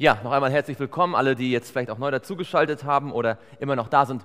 Ja, noch einmal herzlich willkommen, alle, die jetzt vielleicht auch neu dazugeschaltet haben oder immer noch da sind.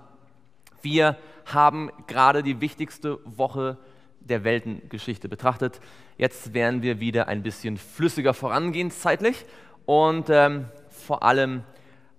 Wir haben gerade die wichtigste Woche der Weltengeschichte betrachtet. Jetzt werden wir wieder ein bisschen flüssiger vorangehen zeitlich und ähm, vor allem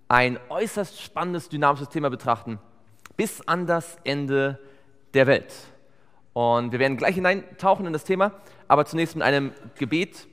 ein äußerst spannendes, dynamisches Thema betrachten, bis an das Ende der Welt. Und wir werden gleich hineintauchen in das Thema, aber zunächst mit einem Gebet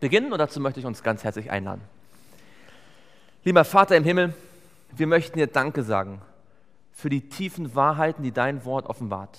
beginnen und dazu möchte ich uns ganz herzlich einladen. Lieber Vater im Himmel, wir möchten dir Danke sagen für die tiefen Wahrheiten, die dein Wort offenbart.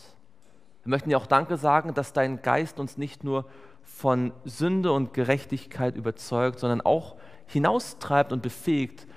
Wir möchten dir auch Danke sagen, dass dein Geist uns nicht nur von Sünde und Gerechtigkeit überzeugt, sondern auch hinaustreibt und befähigt,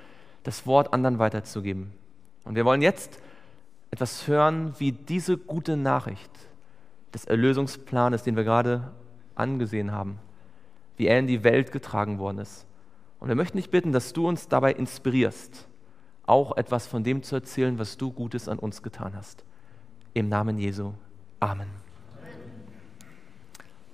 das Wort anderen weiterzugeben. Und wir wollen jetzt etwas hören, wie diese gute Nachricht des Erlösungsplanes, den wir gerade angesehen haben, wie er in die Welt getragen worden ist und wir möchten dich bitten, dass du uns dabei inspirierst, auch etwas von dem zu erzählen, was du Gutes an uns getan hast. Im Namen Jesu. Amen.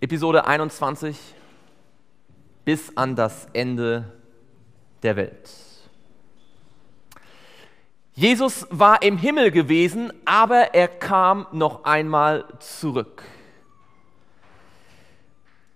Episode 21 bis an das Ende der Welt. Jesus war im Himmel gewesen, aber er kam noch einmal zurück.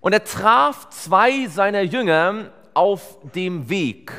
Und er traf zwei seiner Jünger auf dem Weg.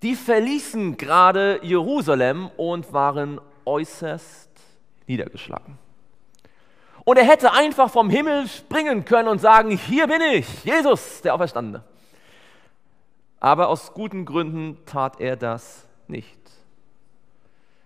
Die verließen gerade Jerusalem und waren äußerst niedergeschlagen. Und er hätte einfach vom Himmel springen können und sagen, hier bin ich, Jesus, der Auferstandene. Aber aus guten Gründen tat er das nicht.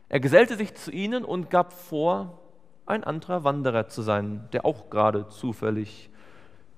Er gesellte sich zu ihnen und gab vor, ein anderer Wanderer zu sein, der auch gerade zufällig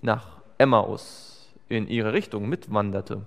nach Emmaus in ihre Richtung mitwanderte.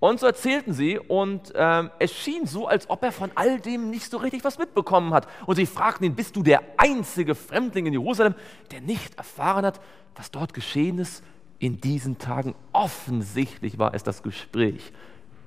Und so erzählten sie, und ähm, es schien so, als ob er von all dem nicht so richtig was mitbekommen hat. Und sie fragten ihn, bist du der einzige Fremdling in Jerusalem, der nicht erfahren hat, was dort geschehen ist in diesen Tagen? Offensichtlich war es das Gespräch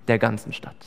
der ganzen Stadt.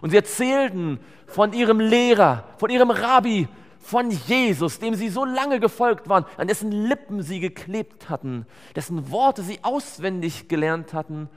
Und sie erzählten von ihrem Lehrer, von ihrem Rabbi, von Jesus, dem sie so lange gefolgt waren, an dessen Lippen sie geklebt hatten, dessen Worte sie auswendig gelernt hatten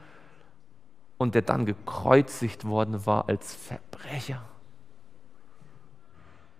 und der dann gekreuzigt worden war als Verbrecher.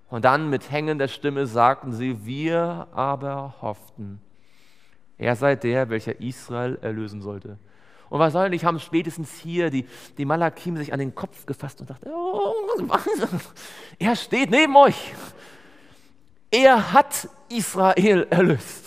Und dann mit hängender Stimme sagten sie, wir aber hofften, er sei der, welcher Israel erlösen sollte. Und wahrscheinlich haben spätestens hier die, die Malakim sich an den Kopf gefasst und dachten, oh, er steht neben euch. Er hat Israel erlöst.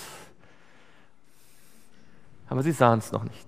Aber sie sahen es noch nicht.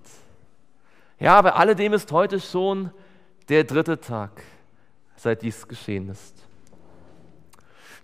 Ja, aber alledem ist heute schon der dritte Tag, seit dies geschehen ist.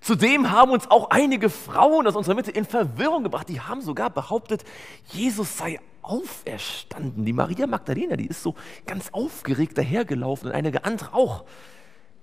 Zudem haben uns auch einige Frauen aus unserer Mitte in Verwirrung gebracht. Die haben sogar behauptet, Jesus sei auferstanden. Die Maria Magdalena, die ist so ganz aufgeregt dahergelaufen und einige andere auch.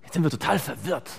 Jetzt sind wir total verwirrt.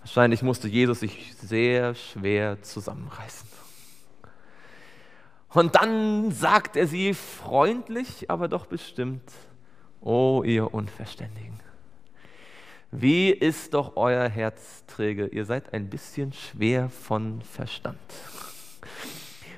Wahrscheinlich musste Jesus sich sehr schwer zusammenreißen. Und dann sagt er sie freundlich, aber doch bestimmt, oh ihr Unverständigen, wie ist doch euer Herz träge, ihr seid ein bisschen schwer von Verstand.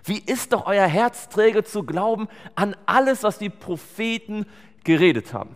Wie ist doch euer Herz träge zu glauben an alles, was die Propheten geredet haben?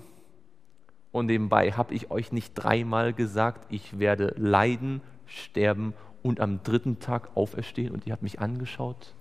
Und nebenbei habe ich euch nicht dreimal gesagt, ich werde leiden, sterben und am dritten Tag auferstehen. Und ihr habt mich angeschaut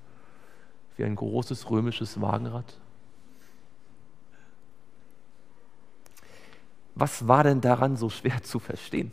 wie ein großes römisches Wagenrad. Was war denn daran so schwer zu verstehen?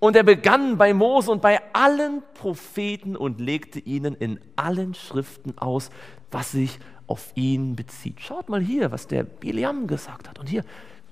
Und er begann bei Mose und bei allen Propheten und legte ihnen in allen Schriften aus, was sich auf ihn bezieht. Schaut mal hier, was der Biliam gesagt hat. Und hier,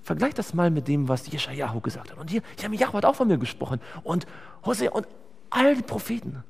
Vergleich das mal mit dem, was Jeschajahu gesagt hat. Und hier, Jamiyahu hat auch von mir gesprochen. Und Hosea und all die Propheten.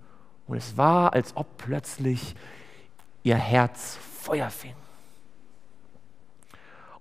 Und es war, als ob plötzlich ihr Herz Feuer fing.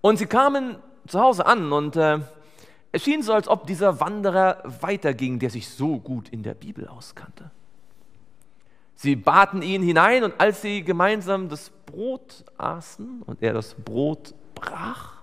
Und sie kamen zu Hause an und äh, es schien so, als ob dieser Wanderer weiterging, der sich so gut in der Bibel auskannte. Sie baten ihn hinein und als sie gemeinsam das Brot aßen und er das Brot brach,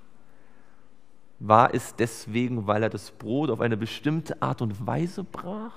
war es deswegen, weil er das Brot auf eine bestimmte Art und Weise brach?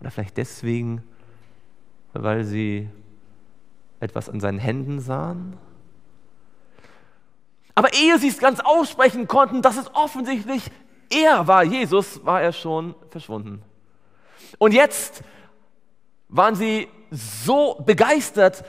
Oder vielleicht deswegen, weil sie etwas an seinen Händen sahen. Aber ehe sie es ganz aussprechen konnten, dass es offensichtlich er war, Jesus, war er schon verschwunden. Und jetzt waren sie so begeistert,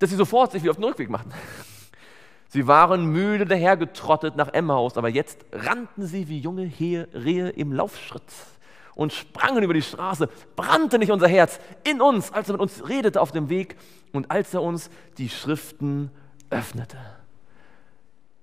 dass sie sofort sich wieder auf den Rückweg machten. Sie waren müde dahergetrottet nach Emmaus, aber jetzt rannten sie wie junge Rehe im Laufschritt und sprangen über die Straße. Brannte nicht unser Herz in uns, als er mit uns redete auf dem Weg und als er uns die Schriften öffnete.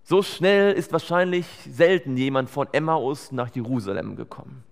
So schnell ist wahrscheinlich selten jemand von Emmaus nach Jerusalem gekommen.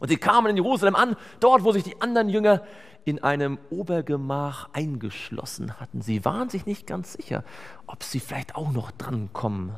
Und sie kamen in Jerusalem an, dort, wo sich die anderen Jünger in einem Obergemach eingeschlossen hatten. Sie waren sich nicht ganz sicher, ob sie vielleicht auch noch drankommen.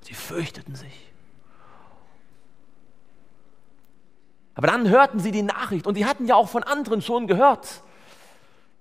Sie fürchteten sich. Aber dann hörten sie die Nachricht und sie hatten ja auch von anderen schon gehört,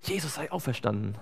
Jesus sei auferstanden.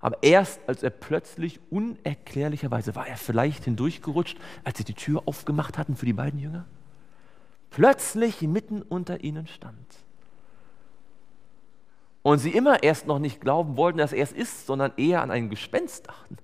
Aber erst als er plötzlich unerklärlicherweise war er vielleicht hindurchgerutscht, als sie die Tür aufgemacht hatten für die beiden Jünger, plötzlich mitten unter ihnen stand und sie immer erst noch nicht glauben wollten, dass er es ist, sondern eher an ein Gespenst dachten.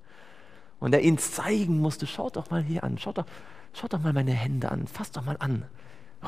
Und er ihnen zeigen musste, schaut doch mal hier an, schaut doch, schaut doch mal meine Hände an, fasst doch mal an,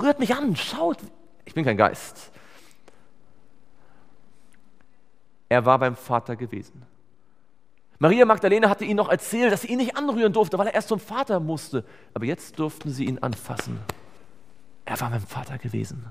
rührt mich an, schaut. Ich bin kein Geist. Er war beim Vater gewesen. Maria Magdalena hatte ihnen noch erzählt, dass sie ihn nicht anrühren durfte, weil er erst zum Vater musste. Aber jetzt durften sie ihn anfassen. Er war beim Vater gewesen.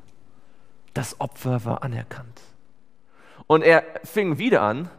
Das Opfer war anerkannt. Und er fing wieder an,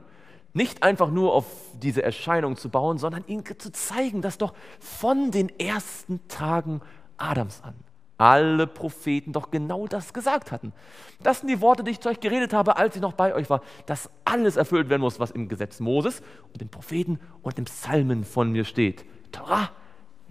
nicht einfach nur auf diese Erscheinung zu bauen, sondern ihnen zu zeigen, dass doch von den ersten Tagen Adams an alle Propheten doch genau das gesagt hatten. Das sind die Worte, die ich zu euch geredet habe, als ich noch bei euch war, dass alles erfüllt werden muss, was im Gesetz Moses und den Propheten und im Psalmen von mir steht. Torah,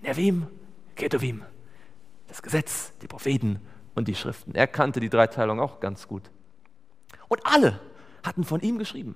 Nevim, Ketuvim. Das Gesetz, die Propheten und die Schriften. Er kannte die Dreiteilung auch ganz gut. Und alle hatten von ihm geschrieben.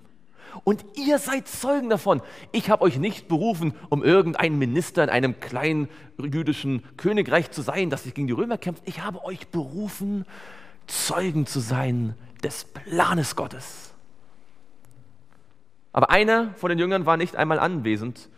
Und ihr seid Zeugen davon. Ich habe euch nicht berufen, um irgendein Minister in einem kleinen jüdischen Königreich zu sein, das sich gegen die Römer kämpft. Ich habe euch berufen, Zeugen zu sein des Planes Gottes. Aber einer von den Jüngern war nicht einmal anwesend.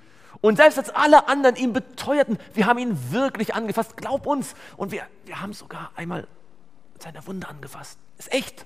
Und selbst als alle anderen ihm beteuerten, wir haben ihn wirklich angefasst, glaub uns. Und wir, wir haben sogar einmal seine Wunde angefasst. Ist echt.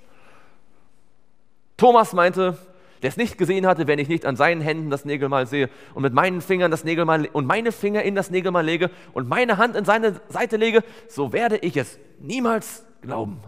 Thomas meinte, der es nicht gesehen hatte, wenn ich nicht an seinen Händen das Nägelmal sehe und mit meinen Fingern das Nägelmal und meine Finger in das Nägelmal lege und meine Hand in seine Seite lege, so werde ich es niemals glauben.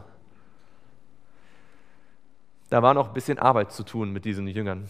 Da war noch ein bisschen Arbeit zu tun mit diesen Jüngern.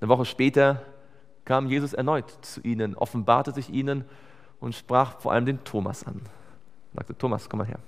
Eine Woche später kam Jesus erneut zu ihnen, offenbarte sich ihnen und sprach vor allem den Thomas an. Er sagte, Thomas, komm mal her.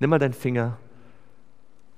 Nimm mal deinen Finger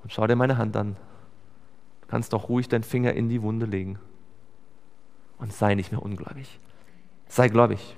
und schau dir meine Hand an. Du kannst doch ruhig deinen Finger in die Wunde legen. Und sei nicht mehr ungläubig. Sei gläubig.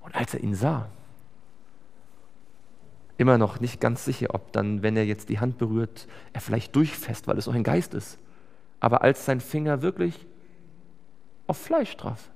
Und als er ihn sah, immer noch nicht ganz sicher, ob dann, wenn er jetzt die Hand berührt, er vielleicht durchfest, weil es noch ein Geist ist. Aber als sein Finger wirklich auf Fleisch traf,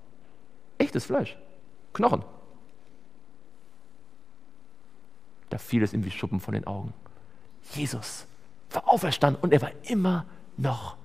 echtes Fleisch, Knochen, da fiel es ihm wie Schuppen von den Augen. Jesus war auferstanden und er war immer noch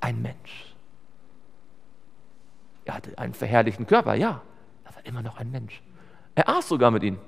ein Mensch. Er hatte einen verherrlichten Körper, ja, er war immer noch ein Mensch. Er aß sogar mit ihnen.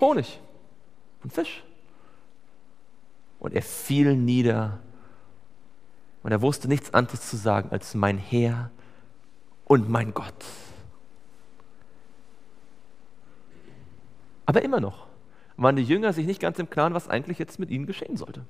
Honig und Fisch. Und er fiel nieder und er wusste nichts anderes zu sagen als mein Herr und mein Gott. Aber immer noch waren die Jünger sich nicht ganz im Klaren, was eigentlich jetzt mit ihnen geschehen sollte.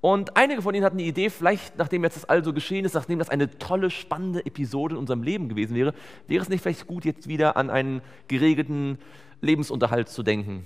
Und einige von ihnen hatten die Idee, vielleicht nachdem jetzt das also geschehen ist, nachdem das eine tolle, spannende Episode in unserem Leben gewesen wäre, wäre es nicht vielleicht gut, jetzt wieder an einen geregelten Lebensunterhalt zu denken.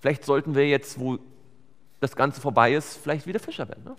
Vielleicht sollten wir jetzt, wo das Ganze vorbei ist, vielleicht wieder Fischer werden. Ne?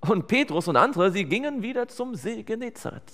Und Petrus und andere, sie gingen wieder zum See Genezareth.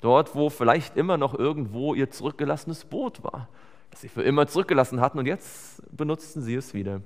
Dort, wo vielleicht immer noch irgendwo ihr zurückgelassenes Boot war das sie für immer zurückgelassen hatten und jetzt benutzten sie es wieder.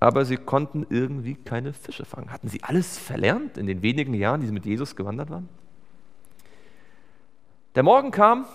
Aber sie konnten irgendwie keine Fische fangen. Hatten sie alles verlernt in den wenigen Jahren, die sie mit Jesus gewandert waren? Der Morgen kam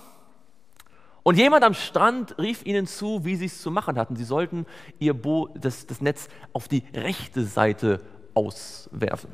Und jemand am Strand rief ihnen zu, wie sie es zu machen hatten. Sie sollten ihr Bo das, das Netz auf die rechte Seite auswerfen.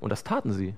Und das taten sie.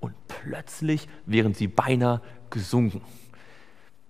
Und plötzlich wären sie beinahe gesunken.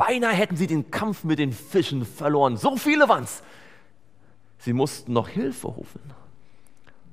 Beinahe hätten sie den Kampf mit den Fischen verloren. So viele waren es. Sie mussten noch Hilfe rufen.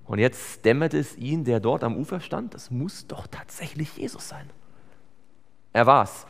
Und jetzt dämmerte es ihnen, der dort am Ufer stand, das muss doch tatsächlich Jesus sein. Er war's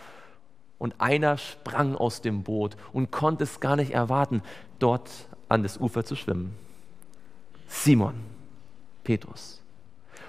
und einer sprang aus dem Boot und konnte es gar nicht erwarten, dort an das Ufer zu schwimmen. Simon, Petrus.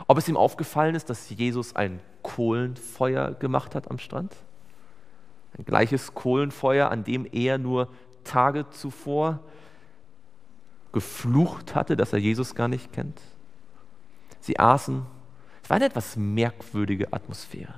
Ob es ihm aufgefallen ist, dass Jesus ein Kohlenfeuer gemacht hat am Strand? Ein gleiches Kohlenfeuer, an dem er nur Tage zuvor geflucht hatte, dass er Jesus gar nicht kennt. Sie aßen. Es war eine etwas merkwürdige Atmosphäre.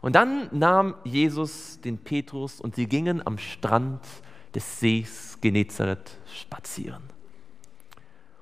Und dann nahm Jesus den Petrus und sie gingen am Strand des Sees Genezareth spazieren.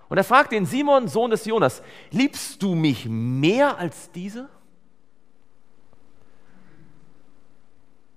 Und er fragt den Simon, Sohn des Jonas, liebst du mich mehr als diese?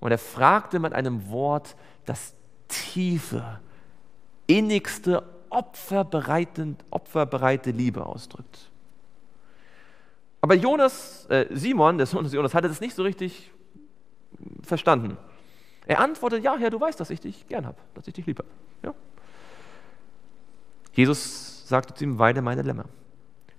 Und er fragte mit einem Wort, das tiefe, innigste, opferbereite Liebe ausdrückt. Aber Jonas, äh, Simon, der Sohn des Jonas, hatte das nicht so richtig verstanden. Er antwortet, ja, Herr, du weißt, dass ich dich gern habe, dass ich dich liebe. Ja. Jesus sagte zu ihm, weide meine Lämmer.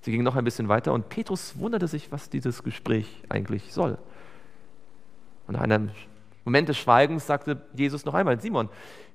Sie gingen noch ein bisschen weiter und Petrus wunderte sich, was dieses Gespräch eigentlich soll. Und nach einem Moment des Schweigens sagte Jesus noch einmal, Simon,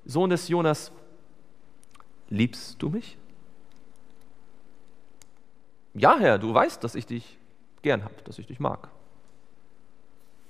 Sohn des Jonas, liebst du mich? Ja, Herr, du weißt, dass ich dich gern habe, dass ich dich mag.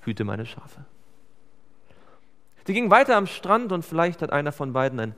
Hüte meine Schafe. Sie gingen weiter am Strand und vielleicht hat einer von beiden einen,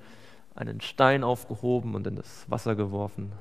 einen Stein aufgehoben und in das Wasser geworfen.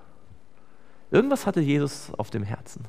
Irgendwas hatte Jesus auf dem Herzen.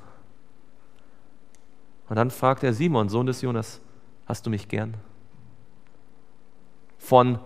Und dann fragt er Simon, Sohn des Jonas, hast du mich gern? Von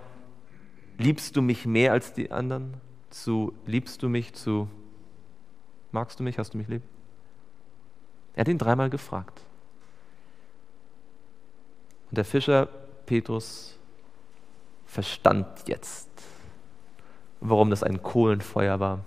liebst du mich mehr als die anderen zu liebst du mich zu magst du mich, hast du mich lieb? Er hat ihn dreimal gefragt. Und der Fischer Petrus verstand jetzt, warum das ein Kohlenfeuer war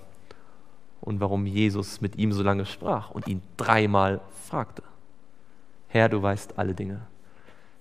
und warum Jesus mit ihm so lange sprach und ihn dreimal fragte. Herr, du weißt alle Dinge.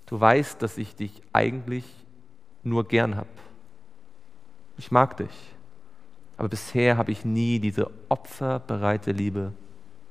Du weißt, dass ich dich eigentlich nur gern habe. Ich mag dich. Aber bisher habe ich nie diese opferbereite Liebe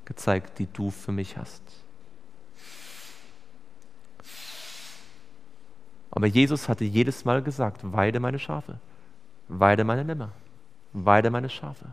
gezeigt, die du für mich hast. Aber Jesus hatte jedes Mal gesagt, weide meine Schafe, weide meine Lämmer, weide meine Schafe.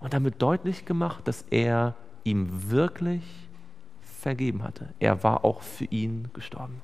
Und damit deutlich gemacht, dass er ihm wirklich vergeben hatte. Er war auch für ihn gestorben.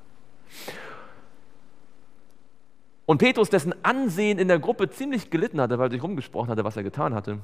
Und Petrus, dessen Ansehen in der Gruppe ziemlich gelitten hatte, weil er sich rumgesprochen hatte, was er getan hatte,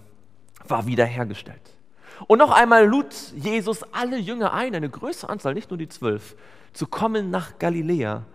war wiederhergestellt. Und noch einmal lud Jesus alle Jünger ein, eine größere Anzahl, nicht nur die zwölf, zu kommen nach Galiläa.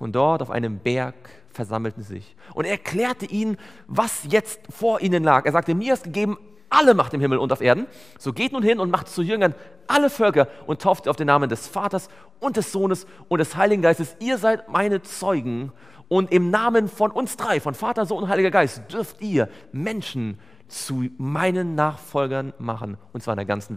Und dort auf einem Berg versammelten sich. Und er erklärte ihnen, was jetzt vor ihnen lag. Er sagte, mir ist gegeben alle Macht im Himmel und auf Erden. So geht nun hin und macht zu Jüngern alle Völker und tauft auf den Namen des Vaters und des Sohnes und des Heiligen Geistes. Ihr seid meine Zeugen. Und im Namen von uns drei, von Vater, Sohn und Heiliger Geist, dürft ihr Menschen zu meinen Nachfolgern machen, und zwar in der ganzen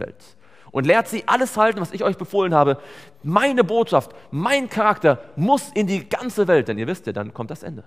Welt. Und lehrt sie alles halten, was ich euch befohlen habe. Meine Botschaft, mein Charakter muss in die ganze Welt, denn ihr wisst ja, dann kommt das Ende.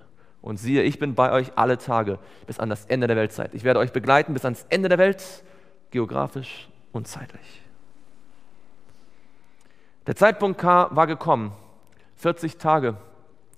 Und siehe, ich bin bei euch alle Tage bis an das Ende der Weltzeit. Ich werde euch begleiten bis ans Ende der Welt, geografisch und zeitlich. Der Zeitpunkt war gekommen. 40 Tage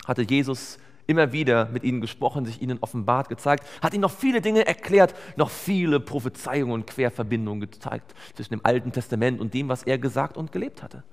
hatte Jesus immer wieder mit ihnen gesprochen, sich ihnen offenbart, gezeigt, hat ihnen noch viele Dinge erklärt, noch viele Prophezeiungen und Querverbindungen gezeigt zwischen dem Alten Testament und dem, was er gesagt und gelebt hatte.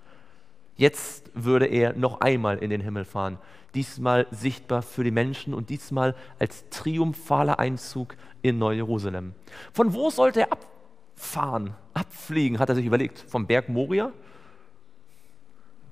Jetzt würde er noch einmal in den Himmel fahren, diesmal sichtbar für die Menschen und diesmal als triumphaler Einzug in Neu-Jerusalem. Von wo sollte er abfahren, abfliegen, hat er sich überlegt. Vom Berg Moria?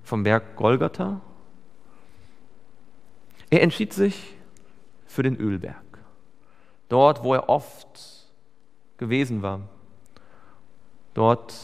Vom Berg Golgatha? Er entschied sich für den Ölberg, dort, wo er oft gewesen war, dort,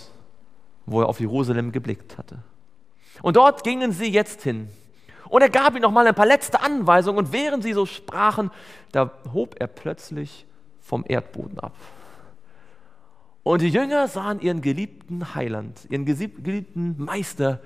wo er auf Jerusalem geblickt hatte. Und dort gingen sie jetzt hin. Und er gab ihnen nochmal ein paar letzte Anweisungen und während sie so sprachen, da hob er plötzlich vom Erdboden ab. Und die Jünger sahen ihren geliebten Heiland, ihren geliebten Meister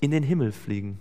in den Himmel fliegen.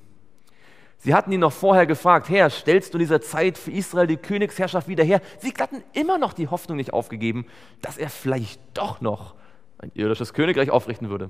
Sie hatten ihn noch vorher gefragt, Herr, stellst du in dieser Zeit für Israel die Königsherrschaft wieder her? Sie hatten immer noch die Hoffnung nicht aufgegeben, dass er vielleicht doch noch ein irdisches Königreich aufrichten würde.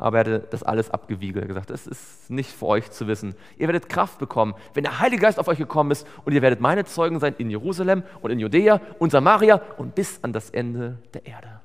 Aber er hatte das alles abgewiegelt, gesagt, das ist nicht für euch zu wissen. Ihr werdet Kraft bekommen, wenn der Heilige Geist auf euch gekommen ist und ihr werdet meine Zeugen sein in Jerusalem und in Judäa und Samaria und bis an das Ende der Erde.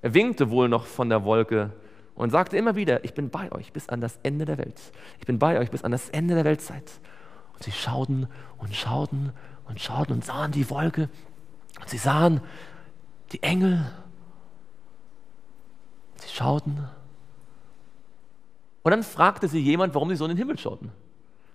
Er winkte wohl noch von der Wolke und sagte immer wieder, ich bin bei euch bis an das Ende der Welt. Ich bin bei euch bis an das Ende der Weltzeit. Und sie schauten und schauten und schauten und sahen die Wolke und sie sahen die Engel. Sie schauten und dann fragte sie jemand, warum sie so in den Himmel schauten.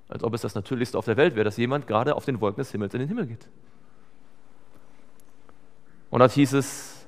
Als ob es das Natürlichste auf der Welt wäre, dass jemand gerade auf den Wolken des Himmels in den Himmel geht. Und dort hieß es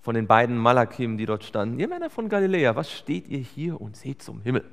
von den beiden Malakim, die dort standen, ihr Männer von Galiläa, was steht ihr hier und seht zum Himmel?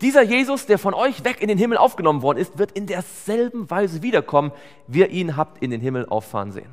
Dieser Jesus, der von euch weg in den Himmel aufgenommen worden ist, wird in derselben Weise wiederkommen, wie ihr ihn habt in den Himmel auffahren sehen.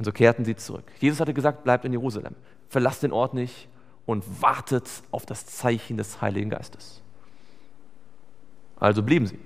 Und so kehrten sie zurück. Jesus hatte gesagt, bleibt in Jerusalem, verlasst den Ort nicht und wartet auf das Zeichen des Heiligen Geistes. Also blieben sie.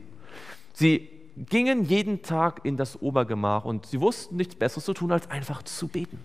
Sie gingen jeden Tag in das Obergemach und sie wussten nichts Besseres zu tun, als einfach zu beten.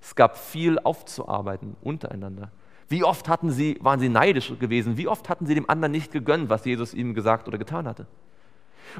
Es gab viel aufzuarbeiten untereinander. Wie oft hatten sie, waren sie neidisch gewesen? Wie oft hatten sie dem anderen nicht gegönnt, was Jesus ihnen gesagt oder getan hatte?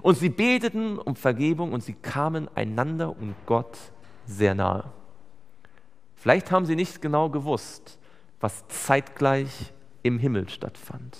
Und sie beteten um Vergebung und sie kamen einander und Gott sehr nahe. Vielleicht haben sie nicht genau gewusst, was zeitgleich im Himmel stattfand.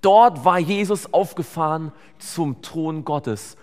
Dort war Jesus aufgefahren zum Thron Gottes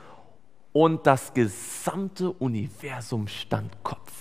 und das gesamte Universum stand Kopf.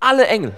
Alle Engel,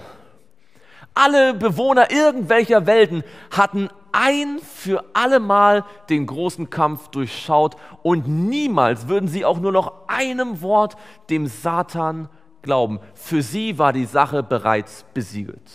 alle Bewohner irgendwelcher Welten hatten ein für allemal den großen Kampf durchschaut und niemals würden sie auch nur noch einem Wort dem Satan glauben. Für sie war die Sache bereits besiegelt.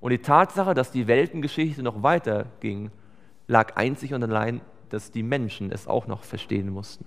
Und die Tatsache, dass die Weltengeschichte noch weiterging, lag einzig und allein, dass die Menschen es auch noch verstehen mussten.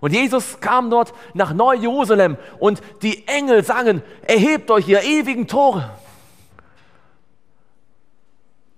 Und Jesus kam dort nach Neu-Jerusalem und die Engel sangen, erhebt euch ihr ewigen Tore.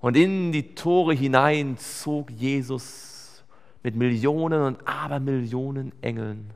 Und in die Tore hinein zog Jesus mit Millionen und Abermillionen Engeln.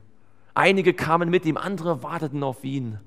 Einige kamen mit ihm, andere warteten auf ihn.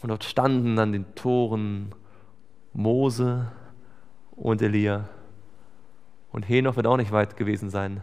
Und dort standen an den Toren Mose und Elia. Und Henoch wird auch nicht weit gewesen sein.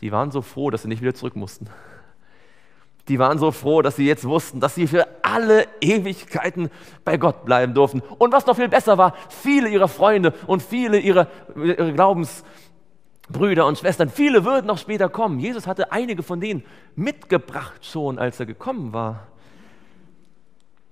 Die waren so froh, dass sie nicht wieder zurück mussten. Die waren so froh, dass sie jetzt wussten, dass sie für alle Ewigkeiten bei Gott bleiben durften. Und was noch viel besser war, viele ihrer Freunde und viele ihrer, ihrer Glaubens, Brüder und Schwestern, viele würden noch später kommen. Jesus hatte einige von denen mitgebracht schon, als er gekommen war,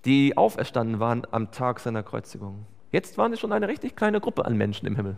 die auferstanden waren am Tag seiner Kreuzigung. Jetzt waren sie schon eine richtig kleine Gruppe an Menschen im Himmel.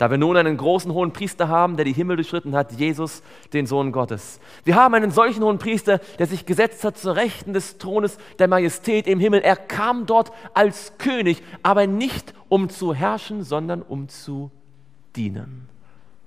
Da wir nun einen großen hohen Priester haben, der die Himmel durchschritten hat, Jesus, den Sohn Gottes. Wir haben einen solchen hohen Priester, der sich gesetzt hat zur Rechten des Thrones der Majestät im Himmel. Er kam dort als König, aber nicht um zu herrschen, sondern um zu dienen.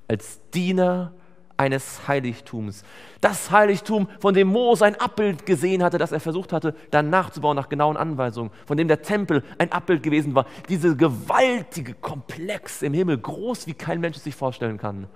Als Diener eines Heiligtums. Das Heiligtum, von dem Mose ein Abbild gesehen hatte, das er versucht hatte, dann nachzubauen nach genauen Anweisungen, von dem der Tempel ein Abbild gewesen war. Diese gewaltige Komplex im Himmel, groß wie kein Mensch es sich vorstellen kann.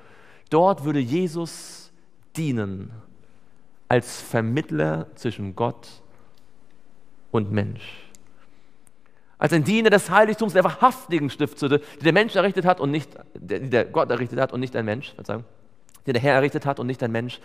Dort würde Jesus dienen als Vermittler zwischen Gott und Mensch. Als ein Diener des Heiligtums der wahrhaftigen Stiftshütte, die der Mensch errichtet hat und nicht, die der Gott errichtet hat und nicht ein Mensch. Verzeihung den der Herr errichtet hat und nicht ein Mensch.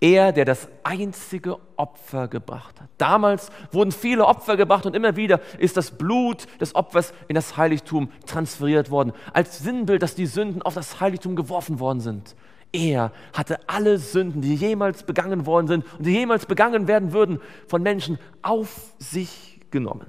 Er, der das einzige Opfer gebracht hat. Damals wurden viele Opfer gebracht und immer wieder ist das Blut des Opfers in das Heiligtum transferiert worden, als Sinnbild, dass die Sünden auf das Heiligtum geworfen worden sind. Er hatte alle Sünden, die jemals begangen worden sind und die jemals begangen werden würden, von Menschen auf sich genommen.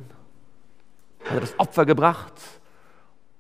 Er hat das Opfer gebracht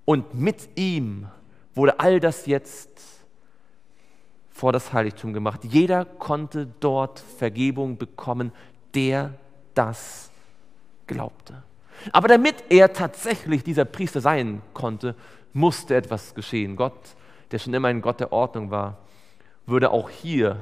und mit ihm wurde all das jetzt vor das Heiligtum gemacht. Jeder konnte dort Vergebung bekommen, der das glaubte. Aber damit er tatsächlich dieser Priester sein konnte, musste etwas geschehen. Gott, der schon immer ein Gott der Ordnung war, würde auch hier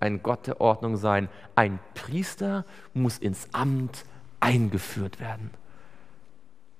ein Gott der Ordnung sein. Ein Priester muss ins Amt eingeführt werden.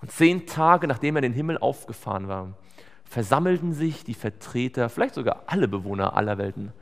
Und zehn Tage nachdem er in den Himmel aufgefahren war, versammelten sich die Vertreter, vielleicht sogar alle Bewohner aller Welten,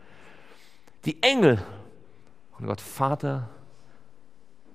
die Engel und Gott Vater,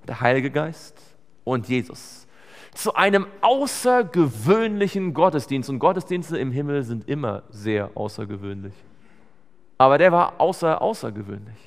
der Heilige Geist und Jesus zu einem außergewöhnlichen Gottesdienst. Und Gottesdienste im Himmel sind immer sehr außergewöhnlich. Aber der war außer außergewöhnlich.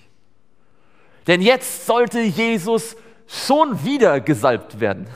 Denn jetzt sollte Jesus schon wieder gesalbt werden.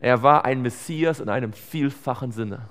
Er war ein Messias in einem vielfachen Sinne.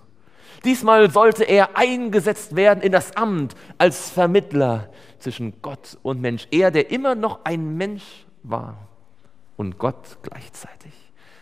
Diesmal sollte er eingesetzt werden in das Amt als Vermittler zwischen Gott und Mensch. Er, der immer noch ein Mensch war und Gott gleichzeitig,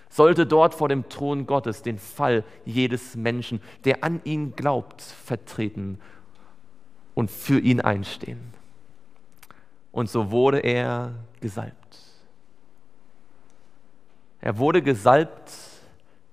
sollte dort vor dem Thron Gottes den Fall jedes Menschen, der an ihn glaubt, vertreten und für ihn einstehen. Und so wurde er gesalbt. Er wurde gesalbt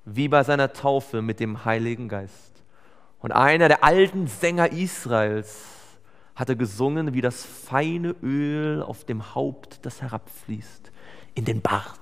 wie bei seiner Taufe mit dem Heiligen Geist. Und einer der alten Sänger Israels hatte gesungen, wie das feine Öl auf dem Haupt, das herabfließt, in den Bart,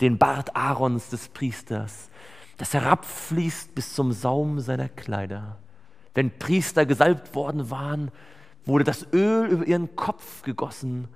den Bart Aarons des Priesters, das herabfließt bis zum Saum seiner Kleider. Wenn Priester gesalbt worden waren, wurde das Öl über ihren Kopf gegossen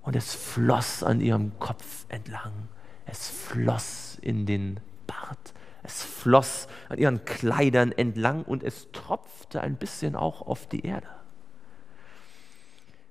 und es floss an ihrem Kopf entlang. Es floss in den Bart. Es floss an ihren Kleidern entlang und es tropfte ein bisschen auch auf die Erde.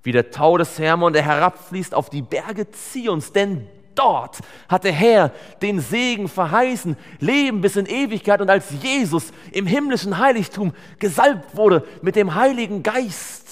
Wie der Tau des Hermon, der herabfließt auf die Berge Zions, denn dort hat der Herr den Segen verheißen, Leben bis in Ewigkeit. Und als Jesus im himmlischen Heiligtum gesalbt wurde mit dem Heiligen Geist,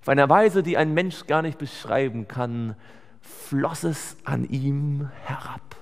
auf einer Weise, die ein Mensch gar nicht beschreiben kann, floss es an ihm herab.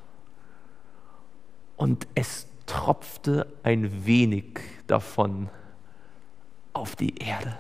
Und es tropfte ein wenig davon auf die Erde.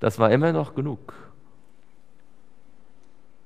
Das war immer noch genug,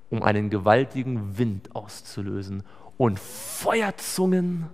um einen gewaltigen Wind auszulösen und Feuerzungen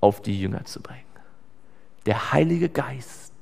auf die Jünger zu bringen. Der Heilige Geist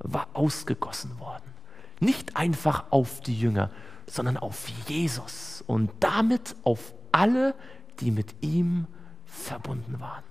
war ausgegossen worden. Nicht einfach auf die Jünger, sondern auf Jesus und damit auf alle, die mit ihm verbunden waren.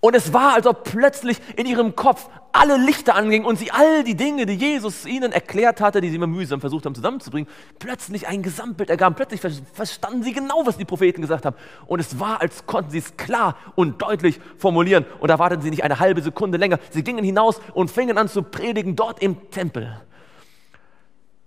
Und es war, als ob plötzlich in ihrem Kopf alle Lichter angingen und sie all die Dinge, die Jesus ihnen erklärt hatte, die sie immer mühsam versucht haben zusammenzubringen, plötzlich ein Gesamtbild ergaben. Plötzlich verstanden sie genau, was die Propheten gesagt haben. Und es war, als konnten sie es klar und deutlich formulieren. Und da warteten sie nicht eine halbe Sekunde länger. Sie gingen hinaus und fingen an zu predigen dort im Tempel.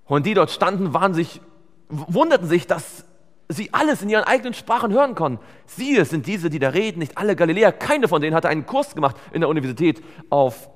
Und die dort standen, waren sich, wunderten sich, dass sie alles in ihren eigenen Sprachen hören konnten. Siehe, sind diese, die da reden, nicht alle Galiläer. Keine von denen hatte einen Kurs gemacht in der Universität auf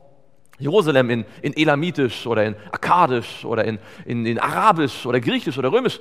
Jerusalem in, in Elamitisch oder in Akkadisch oder in, in, in Arabisch oder Griechisch oder Römisch.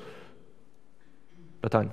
Latein.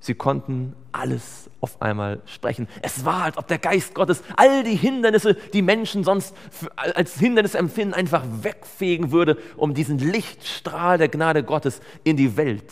Sie konnten alles auf einmal sprechen. Es war, als ob der Geist Gottes all die Hindernisse, die Menschen sonst als Hindernis empfinden, einfach wegfegen würde, um diesen Lichtstrahl der Gnade Gottes in die Welt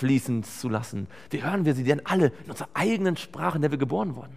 fließen zu lassen. Wie hören wir sie denn alle in unserer eigenen Sprache, in der wir geboren wurden?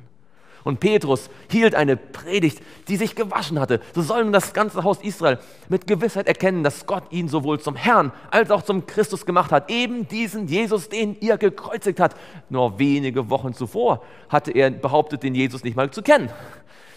Und Petrus hielt eine Predigt, die sich gewaschen hatte. So soll nun das ganze Haus Israel mit Gewissheit erkennen, dass Gott ihn sowohl zum Herrn als auch zum Christus gemacht hat. Eben diesen Jesus, den ihr gekreuzigt hat. Nur wenige Wochen zuvor hatte er behauptet, den Jesus nicht mal zu kennen.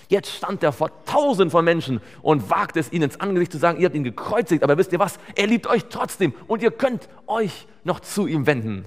Jetzt stand er vor tausend von Menschen und wagte es ihnen ins Angesicht zu sagen, ihr habt ihn gekreuzigt, aber wisst ihr was? Er liebt euch trotzdem und ihr könnt euch noch zu ihm wenden.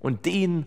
Und den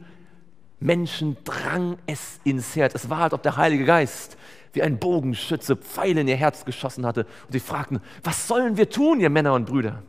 Menschen drang es ins Herz. Es war, als ob der Heilige Geist wie ein Bogenschütze Pfeile in ihr Herz geschossen hatte. Und sie fragten, was sollen wir tun, ihr Männer und Brüder?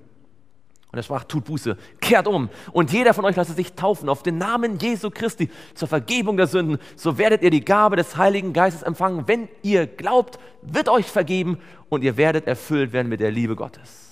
Und er sprach, tut Buße, kehrt um und jeder von euch lasse sich taufen auf den Namen Jesu Christi zur Vergebung der Sünden. So werdet ihr die Gabe des Heiligen Geistes empfangen. Wenn ihr glaubt, wird euch vergeben und ihr werdet erfüllt werden mit der Liebe Gottes.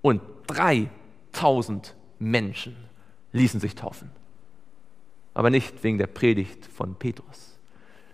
Und 3000 Menschen ließen sich taufen. Aber nicht wegen der Predigt von Petrus,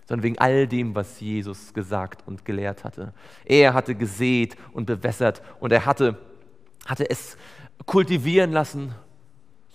sondern wegen all dem, was Jesus gesagt und gelehrt hatte. Er hatte gesät und bewässert und er hatte hatte es kultivieren lassen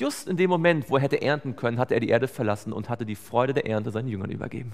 Just in dem Moment, wo er hätte ernten können, hatte er die Erde verlassen und hatte die Freude der Ernte seinen Jüngern übergeben.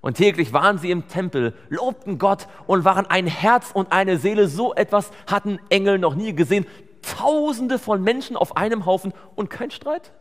Und täglich waren sie im Tempel, lobten Gott und waren ein Herz und eine Seele. So etwas hatten Engel noch nie gesehen. Tausende von Menschen auf einem Haufen und kein Streit,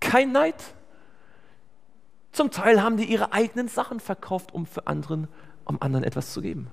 kein Neid. Zum Teil haben die ihre eigenen Sachen verkauft, um für anderen, um anderen etwas zu geben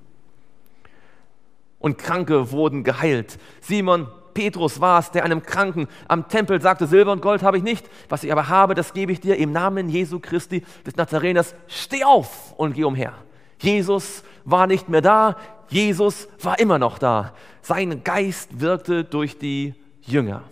und Kranke wurden geheilt. Simon Petrus war es, der einem Kranken am Tempel sagte, Silber und Gold habe ich nicht, was ich aber habe, das gebe ich dir im Namen Jesu Christi des Nazareners. Steh auf und geh umher. Jesus war nicht mehr da, Jesus war immer noch da. Sein Geist wirkte durch die Jünger.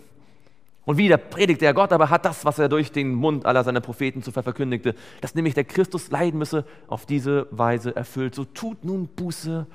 Und wieder predigte er Gott, aber hat das, was er durch den Mund aller seiner Propheten zuvor verkündigte, dass nämlich der Christus leiden müsse, auf diese Weise erfüllt. So tut nun Buße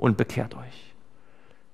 und bekehrt euch.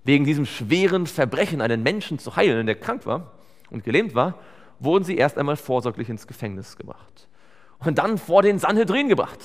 Wegen diesem schweren Verbrechen, einen Menschen zu heilen, der krank war und gelähmt war, wurden sie erst einmal vorsorglich ins Gefängnis gebracht und dann vor den Sanhedrin gebracht.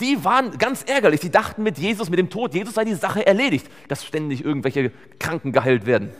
Die waren ganz ärgerlich. Sie dachten mit Jesus, mit dem Tod Jesus sei die Sache erledigt, dass ständig irgendwelche Kranken geheilt werden.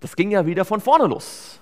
Das ging ja wieder von vorne los.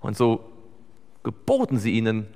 Und so geboten sie ihnen,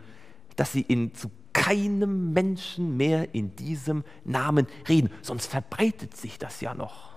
dass sie ihn zu keinem Menschen mehr in diesem Namen reden, sonst verbreitet sich das ja noch.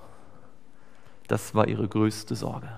Das war ihre größte Sorge,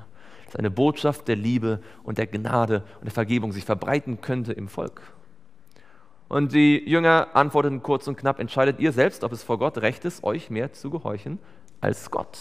dass eine Botschaft der Liebe und der Gnade und der Vergebung sich verbreiten könnte im Volk. Und die Jünger antworteten kurz und knapp, entscheidet ihr selbst, ob es vor Gott recht ist, euch mehr zu gehorchen als Gott.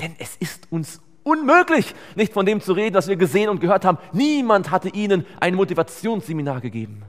Denn es ist uns unmöglich, nicht von dem zu reden, was wir gesehen und gehört haben. Niemand hatte ihnen ein Motivationsseminar gegeben.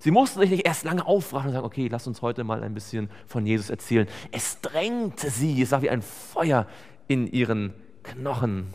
Sie mussten sich nicht erst lange aufraffen und sagen, okay, lass uns heute mal ein bisschen von Jesus erzählen. Es drängte sie, es war wie ein Feuer in ihren Knochen.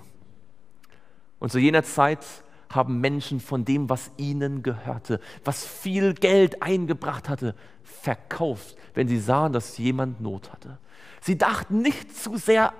Und zu jener Zeit haben Menschen von dem, was ihnen gehörte, was viel Geld eingebracht hatte, verkauft, wenn sie sahen, dass jemand Not hatte. Sie dachten nicht zu sehr,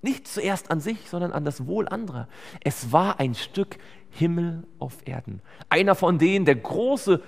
nicht zuerst an sich, sondern an das Wohl anderer. Es war ein Stück Himmel auf Erden. Einer von denen, der große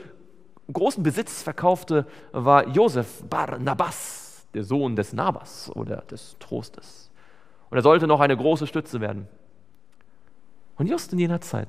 großen Besitz verkaufte, war Josef Bar Nabas, der Sohn des Nabas oder des Trostes. Und er sollte noch eine große Stütze werden. Und just in jener Zeit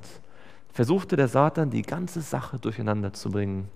versuchte der Satan, die ganze Sache durcheinander zu bringen.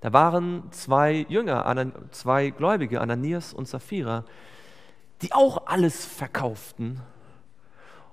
Da waren zwei Jünger, zwei Gläubige, Ananias und Sapphira, die auch alles verkauften,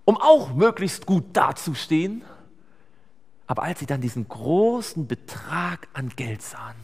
um auch möglichst gut dazustehen aber als sie dann diesen großen Betrag an Geld sahen,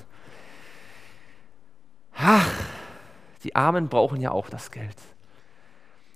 ach, die Armen brauchen ja auch das Geld.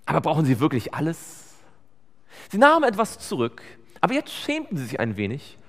Aber brauchen sie wirklich alles? Sie nahmen etwas zurück, aber jetzt schämten sie sich ein wenig,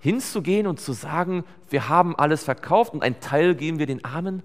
hinzugehen und zu sagen, wir haben alles verkauft und einen Teil geben wir den Armen.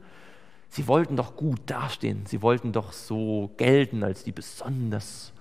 Sie wollten doch gut dastehen, sie wollten doch so gelten als die besonders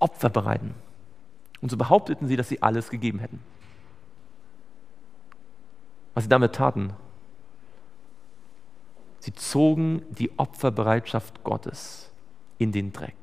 Opfer bereiten. Und so behaupteten sie, dass sie alles gegeben hätten. Was sie damit taten, sie zogen die Opferbereitschaft Gottes in den Dreck.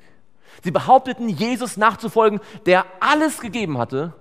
Sie behaupteten, Jesus nachzufolgen, der alles gegeben hatte,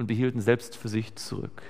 und behielten selbst für sich zurück.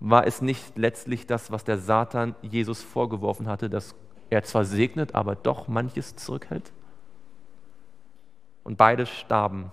War es nicht letztlich das, was der Satan Jesus vorgeworfen hatte, dass er zwar segnet, aber doch manches zurückhält? Und beide starben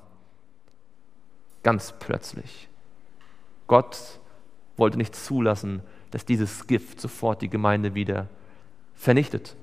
ganz plötzlich. Gott wollte nicht zulassen, dass dieses Gift sofort die Gemeinde wieder vernichtet.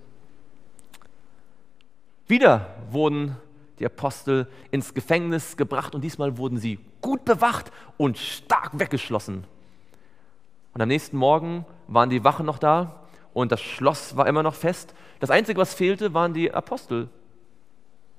Wieder wurden die Apostel ins Gefängnis gebracht und diesmal wurden sie gut bewacht und stark weggeschlossen. Und am nächsten Morgen waren die Wachen noch da und das Schloss war immer noch fest. Das Einzige, was fehlte, waren die Apostel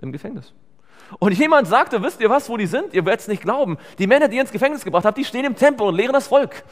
im Gefängnis. Und jemand sagte, wisst ihr was, wo die sind? Ihr werdet es nicht glauben. Die Männer, die ihr ins Gefängnis gebracht habt, die stehen im Tempel und lehren das Volk.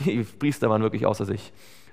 Die Priester waren wirklich außer sich.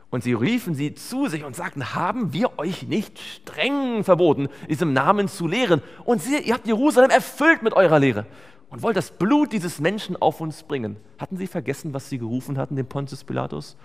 Und sie riefen sie zu sich und sagten, haben wir euch nicht streng verboten, diesem Namen zu lehren? Und sie, ihr habt Jerusalem erfüllt mit eurer Lehre und wollt das Blut dieses Menschen auf uns bringen. Hatten sie vergessen, was sie gerufen hatten, dem Pontius Pilatus?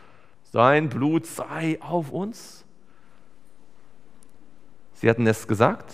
Sein Blut sei auf uns. Sie hatten es gesagt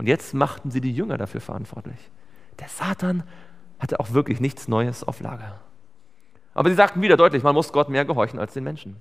und jetzt machten sie die Jünger dafür verantwortlich. Der Satan hatte auch wirklich nichts Neues auf Lager. Aber sie sagten wieder deutlich, man muss Gott mehr gehorchen als den Menschen.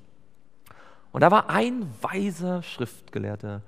Und da war ein weiser Schriftgelehrter.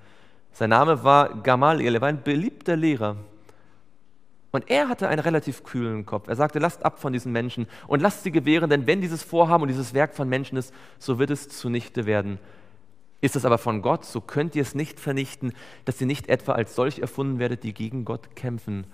Sein Name war Gamaliel, er war ein beliebter Lehrer. Und er hatte einen relativ kühlen Kopf. Er sagte, lasst ab von diesen Menschen und lasst sie gewähren, denn wenn dieses Vorhaben und dieses Werk von Menschen ist, so wird es zunichte werden. Ist es aber von Gott, so könnt ihr es nicht vernichten, dass ihr nicht etwa als solch erfunden werdet, die gegen Gott kämpfen.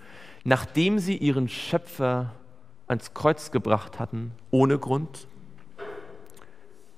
Nachdem sie ihren Schöpfer ans Kreuz gebracht hatten, ohne Grund,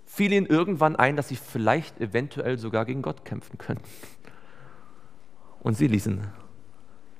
fiel ihnen irgendwann ein, dass sie vielleicht eventuell sogar gegen Gott kämpfen könnten. Und sie ließen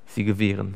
sie gewähren.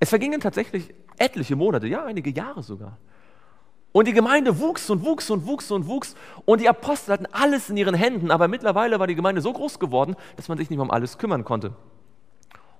Es vergingen tatsächlich etliche Monate, ja, einige Jahre sogar. Und die Gemeinde wuchs und wuchs und wuchs und wuchs. Und die Apostel hatten alles in ihren Händen. Aber mittlerweile war die Gemeinde so groß geworden, dass man sich nicht mehr um alles kümmern konnte.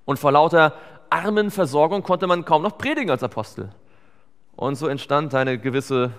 Und vor lauter Armenversorgung konnte man kaum noch predigen als Apostel. Und so entstand eine gewisse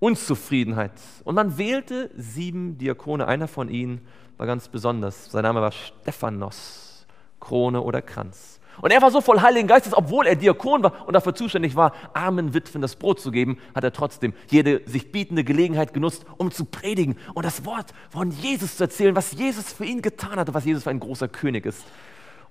Unzufriedenheit. Und man wählte sieben Diakone. Einer von ihnen war ganz besonders. Sein Name war Stephanos, Krone oder Kranz. Und er war so voll Heiligen Geistes, obwohl er Diakon war und dafür zuständig war, armen Witwen das Brot zu geben, hat er trotzdem jede sich bietende Gelegenheit genutzt, um zu predigen und das Wort von Jesus zu erzählen, was Jesus für ihn getan hatte, was Jesus für ein großer König ist.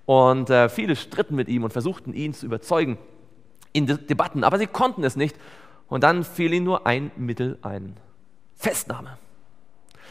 Und äh, viele stritten mit ihm und versuchten ihn zu überzeugen in De Debatten, aber sie konnten es nicht. Und dann fiel ihnen nur ein Mittel ein. Festnahme.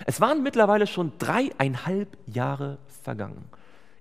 Es waren mittlerweile schon dreieinhalb Jahre vergangen.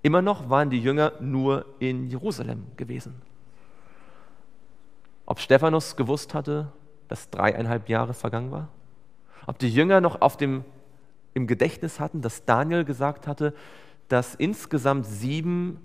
Immer noch waren die Jünger nur in Jerusalem gewesen. Ob Stephanus gewusst hatte, dass dreieinhalb Jahre vergangen war? Ob die Jünger noch auf dem, im Gedächtnis hatten, dass Daniel gesagt hatte, dass insgesamt sieben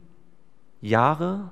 Jahre,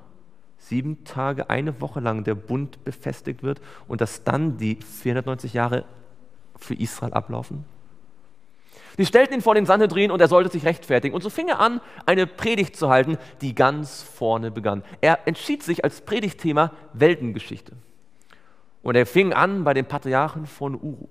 sieben Tage, eine Woche lang der Bund befestigt wird und dass dann die 490 Jahre für Israel ablaufen? Sie stellten ihn vor den Sanhedrin und er sollte sich rechtfertigen. Und so fing er an, eine Predigt zu halten, die ganz vorne begann. Er entschied sich als Predigtthema Weltengeschichte. Und er fing an bei den Patriarchen von Uru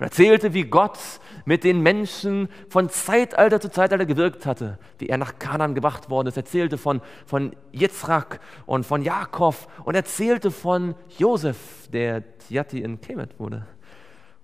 und erzählte, wie Gott mit den Menschen von Zeitalter zu Zeitalter gewirkt hatte, wie er nach Kanan gebracht worden ist. Er erzählte von, von Yitzchak und von Jakob und erzählte von Josef, der Tiati in Kemet wurde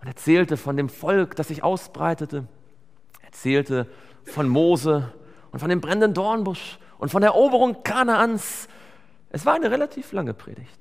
und erzählte von dem Volk, das sich ausbreitete, erzählte von Mose und von dem brennenden Dornbusch und von der Eroberung Kanaans. Es war eine relativ lange Predigt.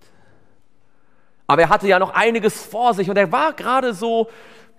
Aber er hatte ja noch einiges vor sich und er war gerade so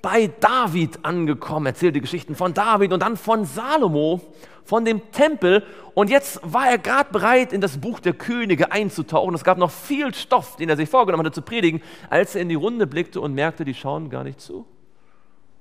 bei David angekommen, erzählte Geschichten von David und dann von Salomo, von dem Tempel. Und jetzt war er gerade bereit, in das Buch der Könige einzutauchen. Es gab noch viel Stoff, den er sich vorgenommen hatte zu predigen, als er in die Runde blickte und merkte, die schauen gar nicht zu.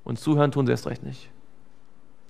Und zuhören tun sie erst recht nicht.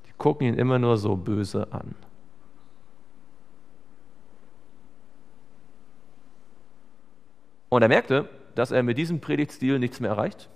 Die gucken ihn immer nur so böse an. Und er merkte, dass er mit diesem Predigtstil nichts mehr erreicht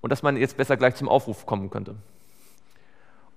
und dass man jetzt besser gleich zum Aufruf kommen könnte.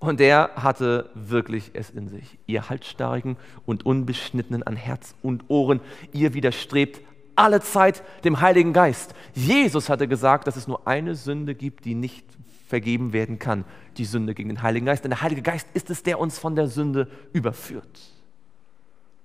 Und der hatte wirklich es in sich. Ihr Halsstarrigen und Unbeschnittenen an Herz und Ohren, ihr widerstrebt alle Zeit dem Heiligen Geist. Jesus hatte gesagt, dass es nur eine Sünde gibt, die nicht vergeben werden kann, die Sünde gegen den Heiligen Geist. Denn der Heilige Geist ist es, der uns von der Sünde überführt.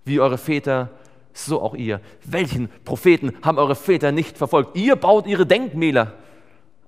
Wie eure Väter, so auch ihr. Welchen Propheten haben eure Väter nicht verfolgt? Ihr baut ihre Denkmäler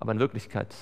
aber in Wirklichkeit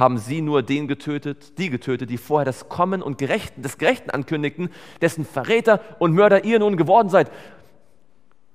haben sie nur den getötet, die getötet, die vorher das Kommen und Gerechten, des Gerechten ankündigten, dessen Verräter und Mörder ihr nun geworden seid.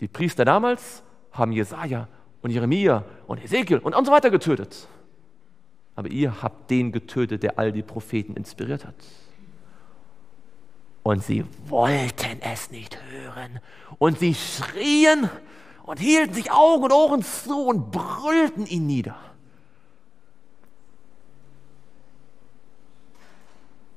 Die Priester damals haben Jesaja und Jeremia und Ezekiel und, und so weiter getötet. Aber ihr habt den getötet, der all die Propheten inspiriert hat. Und sie wollten es nicht hören. Und sie schrien und hielten sich Augen und Ohren zu und brüllten ihn nieder.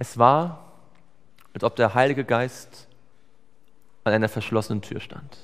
Es war, als ob der Heilige Geist an einer verschlossenen Tür stand.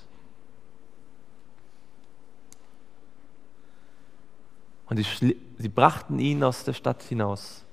Und sie, sie brachten ihn aus der Stadt hinaus.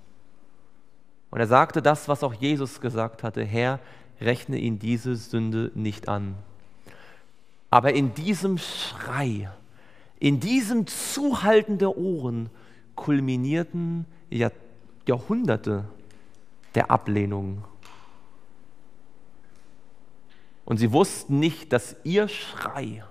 Und er sagte das, was auch Jesus gesagt hatte, Herr, rechne ihn diese Sünde nicht an. Aber in diesem Schrei, in diesem Zuhalten der Ohren kulminierten Jahrhunderte der Ablehnung. Und sie wussten nicht, dass ihr Schrei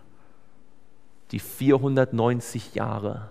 die 490 Jahre,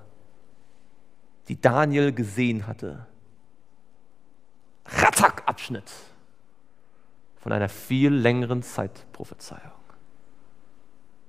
die Daniel gesehen hatte, Ratzak Abschnitt von einer viel längeren Zeitprophezeiung.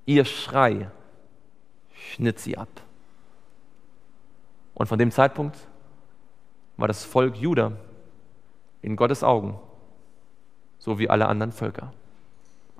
Ihr Schrei schnitt sie ab. Und von dem Zeitpunkt war das Volk Juda in Gottes Augen, so wie alle anderen Völker,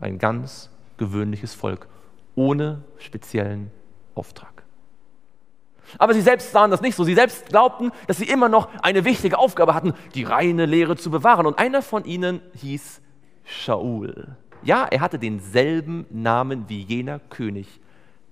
ein ganz gewöhnliches Volk, ohne speziellen Auftrag. Aber sie selbst sahen das nicht so. Sie selbst glaubten, dass sie immer noch eine wichtige Aufgabe hatten, die reine Lehre zu bewahren. Und einer von ihnen hieß Shaul. Ja, er hatte denselben Namen wie jener König,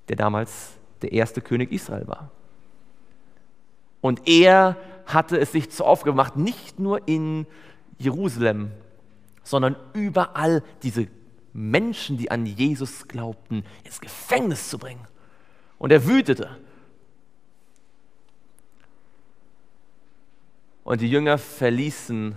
der damals der erste König Israel war. Und er hatte es sich zur Aufgabe gemacht, nicht nur in Jerusalem, sondern überall diese Menschen, die an Jesus glaubten, ins Gefängnis zu bringen. Und er wütete. Und die Jünger verließen,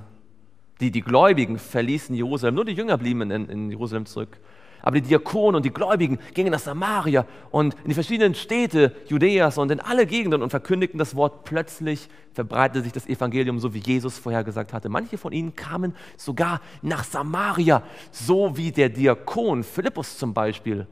die, die Gläubigen verließen Jerusalem. Nur die Jünger blieben in, in Jerusalem zurück. Aber die Diakonen und die Gläubigen gingen nach Samaria und in die verschiedenen Städte Judäas und in alle Gegenden und verkündigten das Wort. Plötzlich verbreitete sich das Evangelium, so wie Jesus vorher gesagt hatte. Manche von ihnen kamen sogar nach Samaria, so wie der Diakon Philippus zum Beispiel.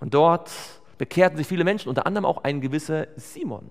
Und dort bekehrten sich viele Menschen, unter anderem auch ein gewisser Simon,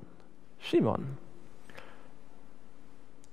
Simon,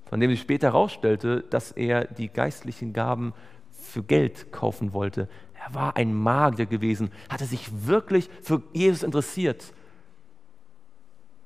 von dem sich später herausstellte, dass er die geistlichen Gaben für Geld kaufen wollte. Er war ein Magier gewesen, hatte sich wirklich für Jesus interessiert,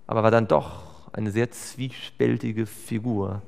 aber war dann doch eine sehr zwiespältige Figur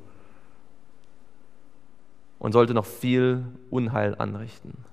und sollte noch viel Unheil anrichten.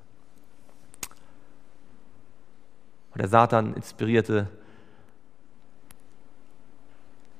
Und der Satan inspirierte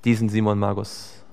diesen Simon Magus.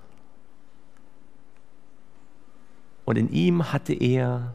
Und in ihm hatte er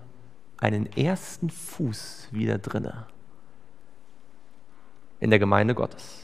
einen ersten Fuß wieder drinne in der Gemeinde Gottes.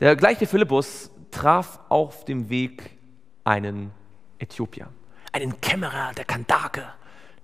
Der gleiche Philippus traf auf dem Weg einen Äthiopier, einen Kämmerer der Kandake,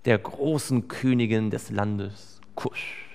der großen Königin des Landes Kusch.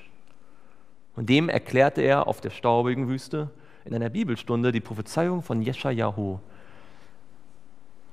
Und dem erklärte er auf der staubigen Wüste in einer Bibelstunde die Prophezeiung von Jeschajahu.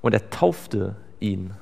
Und er taufte ihn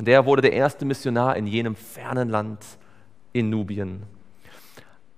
und er wurde der erste Missionar in jenem fernen Land in Nubien.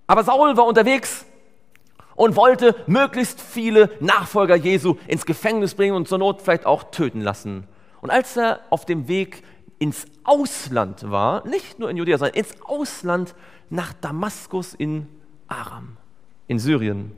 Aber Saul war unterwegs und wollte möglichst viele Nachfolger Jesu ins Gefängnis bringen und zur Not vielleicht auch töten lassen. Und als er auf dem Weg ins Ausland war, nicht nur in Judäa, sondern ins Ausland nach Damaskus in Aram, in Syrien,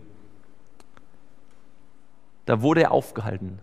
da wurde er aufgehalten.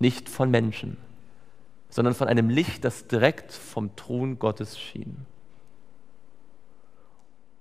Nicht von Menschen, sondern von einem Licht, das direkt vom Thron Gottes schien.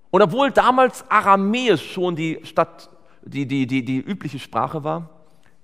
Und obwohl damals Aramäisch schon die, Stadt, die, die, die, die übliche Sprache war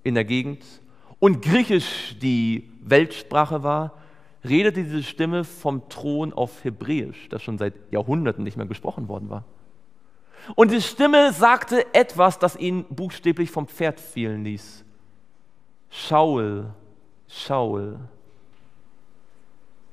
in der Gegend und Griechisch die Weltsprache war, redete diese Stimme vom Thron auf Hebräisch, das schon seit Jahrhunderten nicht mehr gesprochen worden war. Und die Stimme sagte etwas, das ihn buchstäblich vom Pferd fielen ließ. Schaul, Schaul,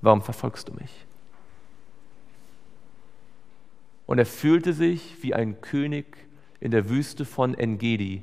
warum verfolgst du mich? Und er fühlte sich wie ein König in der Wüste von Engedi,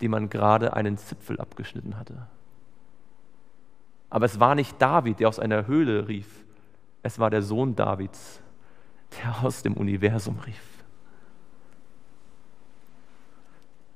dem man gerade einen Zipfel abgeschnitten hatte. Aber es war nicht David, der aus einer Höhle rief, es war der Sohn Davids, der aus dem Universum rief.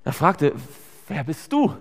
Er fragte, wer bist du?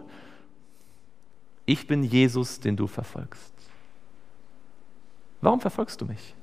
Ich bin Jesus, den du verfolgst. Warum verfolgst du mich?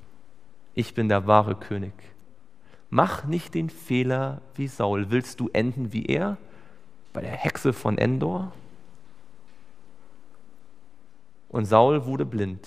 Ich bin der wahre König. Mach nicht den Fehler wie Saul. Willst du enden wie er? Bei der Hexe von Endor? Und Saul wurde blind.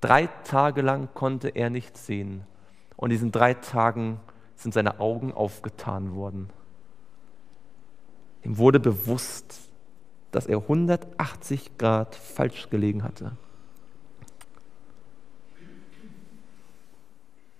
Drei Tage lang konnte er nicht sehen. Und in diesen drei Tagen sind seine Augen aufgetan worden. Ihm wurde bewusst, dass er 180 Grad falsch gelegen hatte.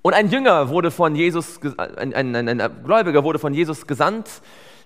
Und ein Jünger wurde von Jesus, ein, ein, ein, Gläubiger wurde von Jesus gesandt.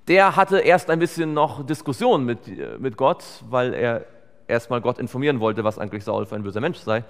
Der hatte erst ein bisschen noch Diskussion mit, mit Gott, weil er erstmal Gott informieren wollte, was eigentlich Saul für ein böser Mensch sei.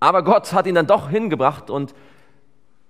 Aber Gott hat ihn dann doch hingebracht und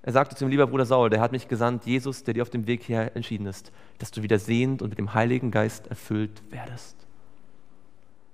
Er sagte zu ihm, lieber Bruder Saul, der hat mich gesandt, Jesus, der dir auf dem Weg hierher entschieden ist, dass du wieder sehend und mit dem Heiligen Geist erfüllt werdest.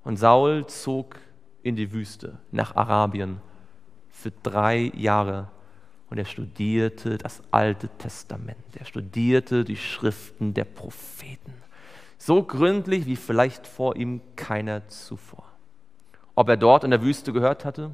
Und Saul zog in die Wüste nach Arabien für drei Jahre und er studierte das Alte Testament. Er studierte die Schriften der Propheten. So gründlich wie vielleicht vor ihm keiner zuvor. Ob er dort in der Wüste gehört hatte,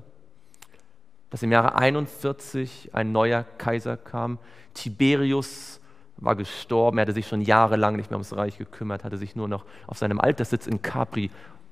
dass im Jahre 41 ein neuer Kaiser kam. Tiberius war gestorben, er hatte sich schon jahrelang nicht mehr ums Reich gekümmert, hatte sich nur noch auf seinem Alterssitz in Capri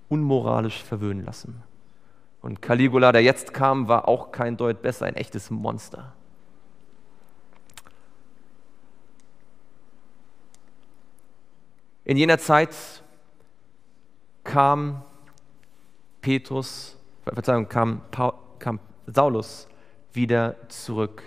unmoralisch verwöhnen lassen. Und Caligula, der jetzt kam, war auch kein Deut besser, ein echtes Monster. In jener Zeit kam Petrus, Verzeihung, kam, kam Saulus wieder zurück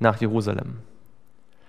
nach Jerusalem.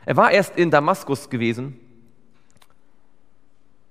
Er war erst in Damaskus gewesen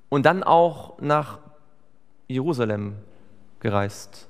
und dann auch nach Jerusalem gereist.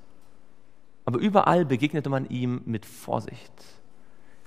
Aber überall begegnete man ihm mit Vorsicht.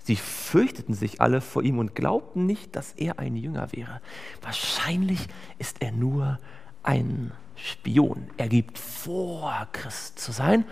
Sie fürchteten sich alle vor ihm und glaubten nicht, dass er ein Jünger wäre. Wahrscheinlich ist er nur ein Spion. Er gibt vor, Christ zu sein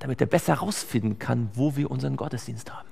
damit er besser herausfinden kann, wo wir unseren Gottesdienst haben.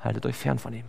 Haltet euch fern von ihm.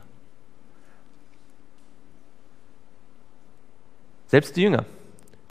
Selbst die Jünger,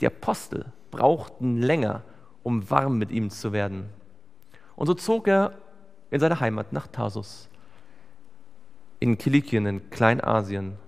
die Apostel, brauchten länger, um warm mit ihm zu werden. Und so zog er in seine Heimat nach Tarsus, in Kilikien, in Kleinasien.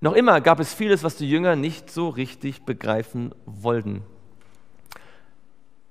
Noch immer gab es vieles, was die Jünger nicht so richtig begreifen wollten.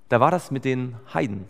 Da war das mit den Heiden.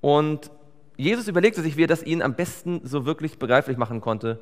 Und Jesus überlegte sich, wie er das ihnen am besten so wirklich begreiflich machen konnte.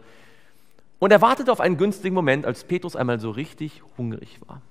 Und er wartete auf einen günstigen Moment, als Petrus einmal so richtig hungrig war.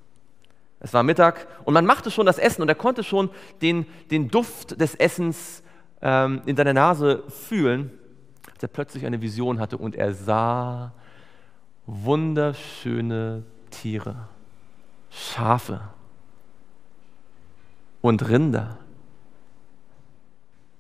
Es war Mittag und man machte schon das Essen und er konnte schon den, den Duft des Essens ähm, in seiner Nase fühlen, als er plötzlich eine Vision hatte und er sah wunderschöne Tiere, Schafe und Rinder.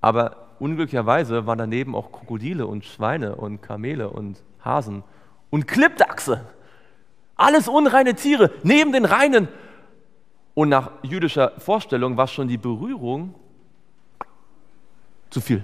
Aber unglücklicherweise waren daneben auch Krokodile und Schweine und Kamele und Hasen und Klippdachse. Alles unreine Tiere neben den reinen. Und nach jüdischer Vorstellung war schon die Berührung zu viel.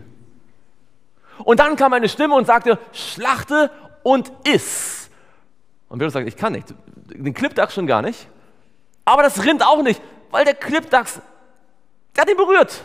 Und dann kam eine Stimme und sagte, schlachte und iss. Und Petrus sagt, ich kann nicht. Den Klippdachs schon gar nicht. Aber das Rind auch nicht, weil der Klippdachs der hat ihn berührt.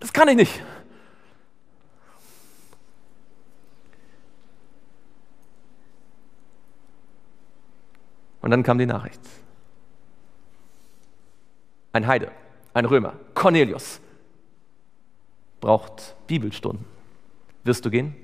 Das kann ich nicht. Und dann kam die Nachricht. Ein Heide, ein Römer, Cornelius, braucht Bibelstunden. Wirst du gehen?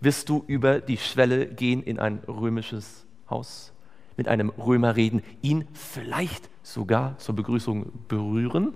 Wirst du über die Schwelle gehen in ein römisches Haus, mit einem Römer reden, ihn vielleicht sogar zur Begrüßung berühren?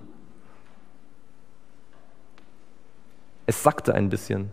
Es sackte ein bisschen.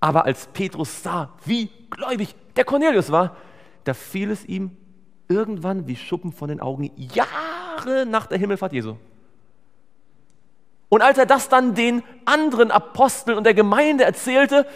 Aber als Petrus sah, wie gläubig der Cornelius war, da fiel es ihm irgendwann wie Schuppen von den Augen, Jahre nach der Himmelfahrt Jesu. Und als er das dann den anderen Aposteln und der Gemeinde erzählte,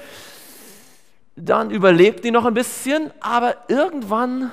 dann überlebten die noch ein bisschen, aber irgendwann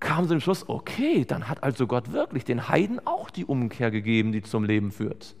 kam sie zum Schluss, okay, dann hat also Gott wirklich den Heiden auch die Umkehr gegeben, die zum Leben führt.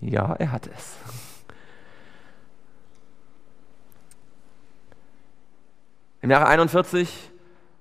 Ja, er hat es. Im Jahre 41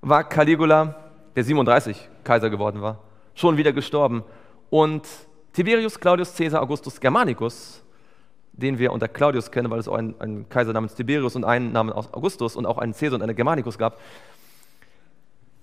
war Caligula, der 37 Kaiser geworden war, schon wieder gestorben. Und Tiberius Claudius Caesar Augustus Germanicus, den wir unter Claudius kennen, weil es auch einen, einen Kaiser namens Tiberius und einen namens Augustus und auch einen Caesar und einen Germanicus gab,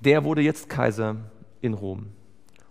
der wurde jetzt Kaiser in Rom.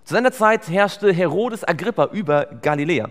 Zu seiner Zeit herrschte Herodes Agrippa über Galiläa.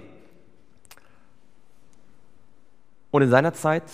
Und in seiner Zeit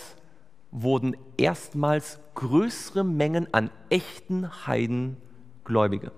wurden erstmals größere Mengen an echten Heiden Gläubige.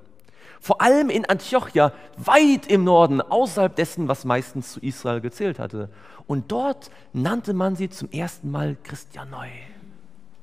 Vor allem in Antiochia, weit im Norden, außerhalb dessen, was meistens zu Israel gezählt hatte. Und dort nannte man sie zum ersten Mal Christianoi,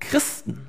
Christen.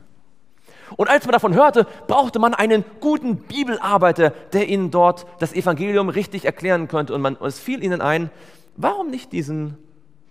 Und als man davon hörte, brauchte man einen guten Bibelarbeiter, der ihnen dort das Evangelium richtig erklären könnte. Und, man, und es fiel ihnen ein, warum nicht diesen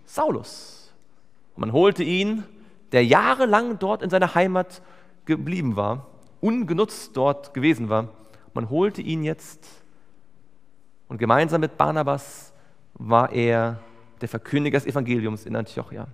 Saulus? Man holte ihn, der jahrelang dort in seiner Heimat geblieben war, ungenutzt dort gewesen war. Man holte ihn jetzt und gemeinsam mit Barnabas war er der Verkündiger des Evangeliums in Antiochia.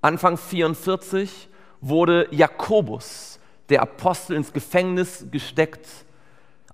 Anfang 44 wurde Jakobus, der Apostel, ins Gefängnis gesteckt.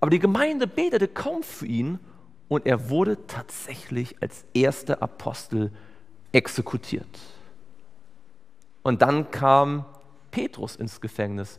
Aber die Gemeinde betete kaum für ihn und er wurde tatsächlich als erster Apostel exekutiert. Und dann kam Petrus ins Gefängnis.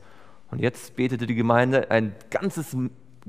Und jetzt betete die Gemeinde ein ganzes,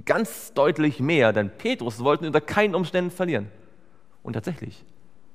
ganz deutlich mehr, denn Petrus wollten unter keinen Umständen verlieren. Und tatsächlich,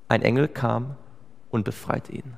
ein Engel kam und befreite ihn.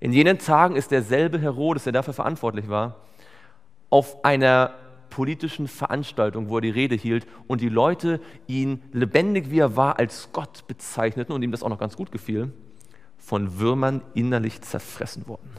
In jenen Tagen ist derselbe Herodes, der dafür verantwortlich war, auf einer politischen Veranstaltung, wo er die Rede hielt und die Leute ihn lebendig wie er war als Gott bezeichneten und ihm das auch noch ganz gut gefiel, von Würmern innerlich zerfressen worden.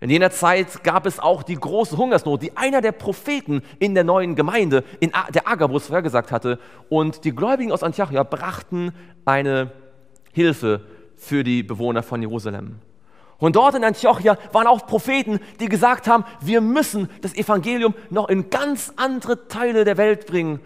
In jener Zeit gab es auch die große Hungersnot, die einer der Propheten in der neuen Gemeinde, in der Agabus, vorhergesagt hatte. Und die Gläubigen aus Antiochia brachten eine Hilfe für die Bewohner von Jerusalem. Und dort in Antiochia waren auch Propheten, die gesagt haben, wir müssen das Evangelium noch in ganz andere Teile der Welt bringen.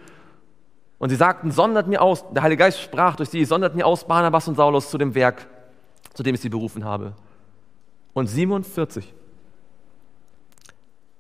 Und sie sagten, sondert mir aus, der Heilige Geist sprach durch sie, sondert mir aus Barnabas und Saulus zu dem Werk, zu dem ich sie berufen habe. Und 47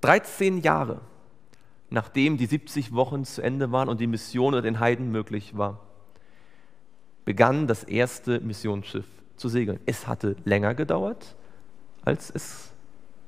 13 Jahre nachdem die 70 Wochen zu Ende waren und die Mission unter den Heiden möglich war, begann das erste Missionsschiff zu segeln. Es hatte länger gedauert, als es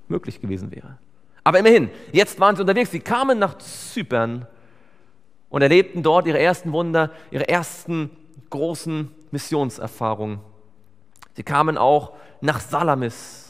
möglich gewesen wäre. Aber immerhin, jetzt waren sie unterwegs. Sie kamen nach Zypern und erlebten dort ihre ersten Wunder, ihre ersten großen Missionserfahrungen. Sie kamen auch nach Salamis.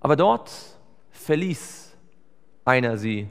Aber dort verließ einer sie.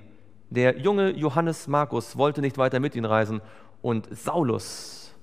Der junge Johannes Markus wollte nicht weiter mit ihnen reisen und Saulus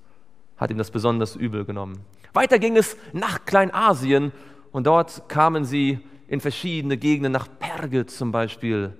hat ihm das besonders übel genommen. Weiter ging es nach Kleinasien und dort kamen sie in verschiedene Gegenden, nach Perge zum Beispiel.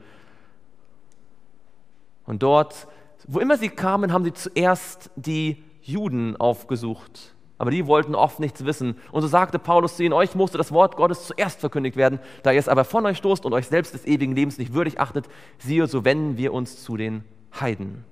Und dort, wo immer sie kamen, haben sie zuerst die Juden aufgesucht aber die wollten oft nichts wissen. Und so sagte Paulus zu ihnen, euch musste das Wort Gottes zuerst verkündigt werden, da ihr es aber von euch stoßt und euch selbst des ewigen Lebens nicht würdig achtet, siehe, so wenden wir uns zu den Heiden.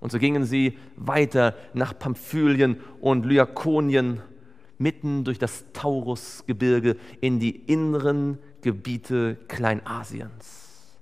Und so gingen sie weiter nach Pamphylien und Lyakonien, mitten durch das Taurusgebirge in die inneren Gebiete Kleinasiens.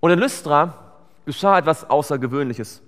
Und in Lystra geschah etwas Außergewöhnliches.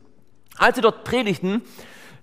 Als sie dort predigten,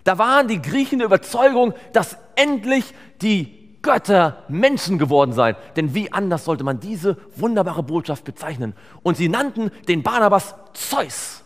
da waren die Griechen der Überzeugung, dass endlich die Götter Menschen geworden seien. Denn wie anders sollte man diese wunderbare Botschaft bezeichnen? Und sie nannten den Barnabas Zeus.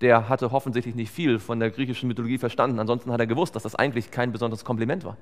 Der hatte offensichtlich nicht viel von der griechischen Mythologie verstanden. Ansonsten hat er gewusst, dass das eigentlich kein besonderes Kompliment war.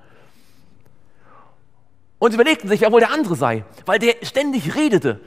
Und sie überlegten sich, wer wohl der andere sei, weil der ständig redete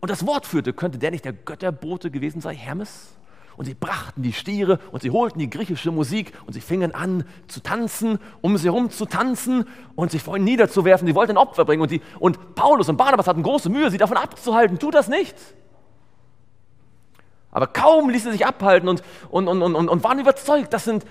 und das Wort führte. Könnte der nicht der Götterbote gewesen sein, Hermes? Und sie brachten die Stiere und sie holten die griechische Musik und sie fingen an zu tanzen, um sie herum zu tanzen und sich vor ihnen niederzuwerfen. Sie wollten ein Opfer bringen und, die, und Paulus und Barnabas hatten große Mühe, sie davon abzuhalten. Tut das nicht. Aber kaum ließen sie sich abhalten und, und, und, und, und waren überzeugt, das sind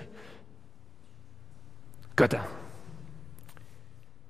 Götter.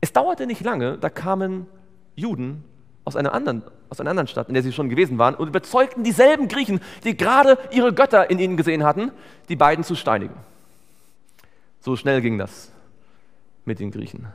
Es dauerte nicht lange, da kamen Juden aus einer anderen aus einer anderen Stadt, in der sie schon gewesen waren, und überzeugten dieselben Griechen, die gerade ihre Götter in ihnen gesehen hatten, die beiden zu steinigen. So schnell ging das mit den Griechen.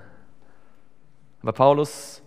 Aber Paulus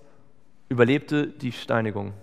überlebte die Steinigung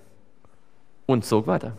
und zog weiter.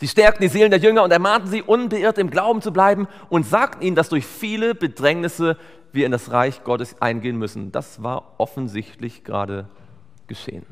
Sie stärkten die Seelen der Jünger und ermahnten sie, unbeirrt im Glauben zu bleiben und sagten ihnen, dass durch viele Bedrängnisse wir in das Reich Gottes eingehen müssen. Das war offensichtlich gerade geschehen.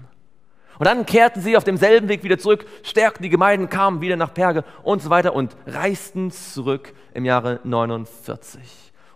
Und dann kehrten sie auf demselben Weg wieder zurück, stärkten die Gemeinden, kamen wieder nach Perge und so weiter und reisten zurück im Jahre 49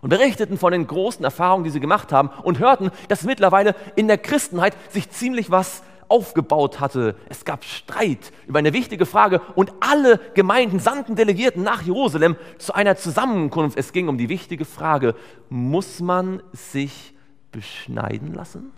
und berichteten von den großen Erfahrungen, die sie gemacht haben und hörten, dass mittlerweile in der Christenheit sich ziemlich was aufgebaut hatte. Es gab Streit über eine wichtige Frage und alle Gemeinden sandten Delegierten nach Jerusalem zu einer Zusammenkunft. Es ging um die wichtige Frage, muss man sich beschneiden lassen?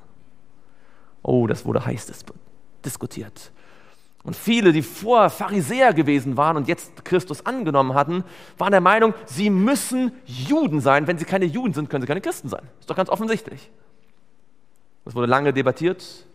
Oh, das wurde heiß diskutiert. Und viele, die vorher Pharisäer gewesen waren und jetzt Christus angenommen hatten, waren der Meinung, sie müssen Juden sein. Wenn sie keine Juden sind, können sie keine Christen sein. Ist doch ganz offensichtlich. Das wurde lange debattiert,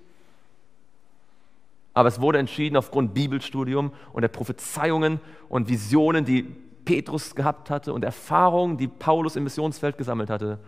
aber es wurde entschieden aufgrund Bibelstudium und der Prophezeiungen und Visionen, die Petrus gehabt hatte und Erfahrungen, die Paulus im Missionsfeld gesammelt hatte,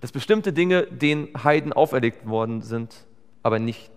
dass bestimmte Dinge den Heiden auferlegt worden sind, aber nicht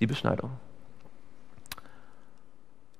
die Beschneidung.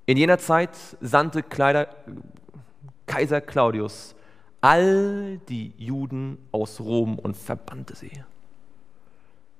In jener Zeit sandte Kaiser Claudius all die Juden aus Rom und verbannte sie.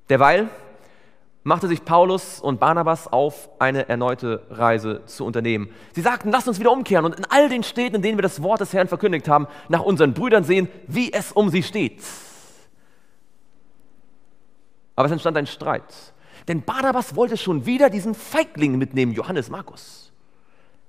Derweil machte sich Paulus und Barnabas auf, eine erneute Reise zu unternehmen. Sie sagten, lasst uns wieder umkehren und in all den Städten, in denen wir das Wort des Herrn verkündigt haben, nach unseren Brüdern sehen, wie es um sie steht. Aber es entstand ein Streit. Denn Barnabas wollte schon wieder diesen Feigling mitnehmen, Johannes Markus.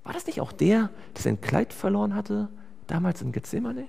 War das nicht auch der, der sein Kleid verloren hatte, damals in Gethsemane?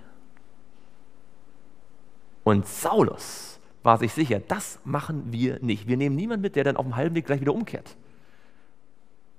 Und Saulus war sich sicher, das machen wir nicht. Wir nehmen niemanden mit, der dann auf dem halben Weg gleich wieder umkehrt.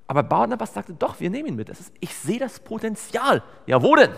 Aber Barnabas sagte, doch, wir nehmen ihn mit. Ist, ich sehe das Potenzial. Ja, wo denn?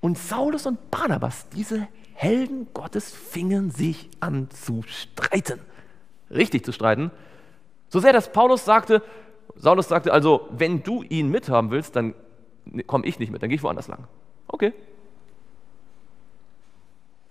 Und Saulus und Barnabas, diese Helden Gottes, fingen sich an zu streiten. Richtig zu streiten. So sehr, dass Paulus sagte, Saulus sagte also, wenn du ihn mithaben willst, dann komme ich nicht mit, dann gehe ich woanders lang. Okay.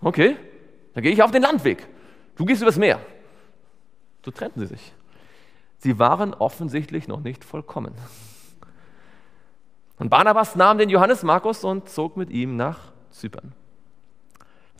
Okay, dann gehe ich auf den Landweg. Du gehst übers Meer. So trennten sie sich. Sie waren offensichtlich noch nicht vollkommen. Und Barnabas nahm den Johannes Markus und zog mit ihm nach Zypern.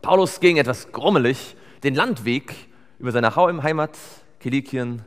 Paulus ging etwas grummelig den Landweg über seine Heimat Kilikien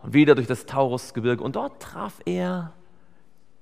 und wieder durch das Taurusgebirge. Und dort traf er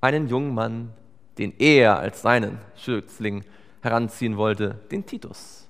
einen jungen Mann, den er als seinen Schützling heranziehen wollte, den Titus.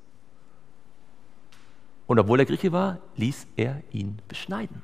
Und obwohl er Grieche war, ließ er ihn beschneiden.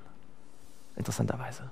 Interessanterweise.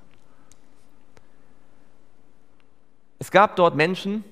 Es gab dort Menschen,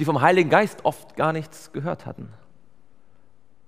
die vom Heiligen Geist oft gar nichts gehört hatten.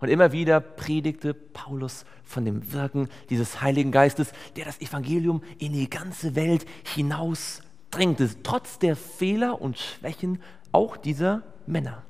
Und immer wieder predigte Paulus von dem Wirken dieses Heiligen Geistes, der das Evangelium in die ganze Welt hinaus drängte, trotz der Fehler und Schwächen auch dieser Männer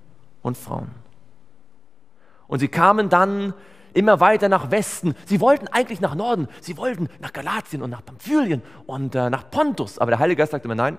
und Frauen. Und sie kamen dann immer weiter nach Westen. Sie wollten eigentlich nach Norden. Sie wollten nach Galatien und nach Pamphylien und äh, nach Pontus. Aber der Heilige Geist sagte immer, nein,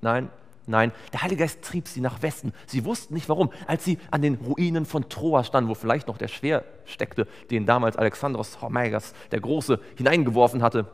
nein, nein. Der Heilige Geist trieb sie nach Westen. Sie wussten nicht warum. Als sie an den Ruinen von Troa standen, wo vielleicht noch der Schwer steckte, den damals Alexandros Hormegas, der Große, hineingeworfen hatte,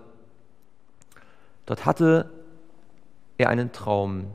dort hatte er einen Traum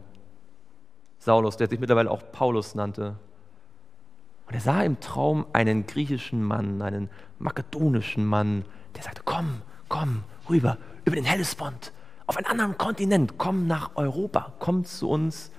Saulus, der sich mittlerweile auch Paulus nannte. Und er sah im Traum einen griechischen Mann, einen makedonischen Mann, der sagte, komm, komm, rüber, über den Hellespont, auf einen anderen Kontinent, komm nach Europa, komm zu uns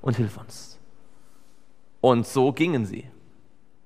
und hilf uns. Und so gingen sie.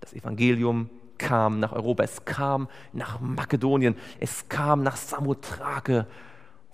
Das Evangelium kam nach Europa, es kam nach Makedonien, es kam nach Samothrake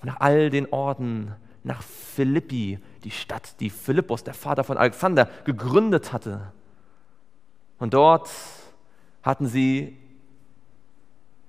nach all den Orten, nach Philippi, die Stadt, die Philippus, der Vater von Alexander, gegründet hatte. Und dort hatten sie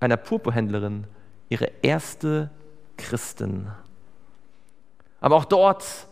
einer Purpurhändlerin ihre erste Christin. Aber auch dort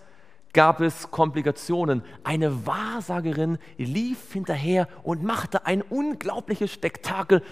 gab es Komplikationen. Eine Wahrsagerin lief hinterher und machte ein unglaubliches Spektakel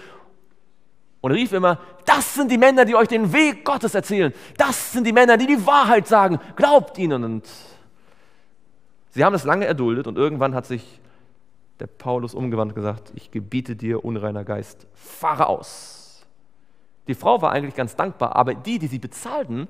und rief immer, das sind die Männer, die euch den Weg Gottes erzählen. Das sind die Männer, die die Wahrheit sagen. Glaubt ihnen. Und sie haben das lange erduldet und irgendwann hat sich der Paulus umgewandt und gesagt, ich gebiete dir, unreiner Geist, fahre aus. Die Frau war eigentlich ganz dankbar, aber die, die sie bezahlten,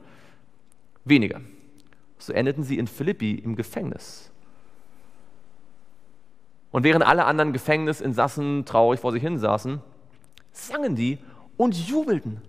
weniger. So endeten sie in Philippi im Gefängnis. Und während alle anderen Gefängnisinsassen traurig vor sich hin saßen, sangen die und jubelten,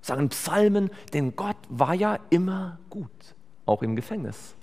sangen Psalmen, denn Gott war ja immer gut, auch im Gefängnis.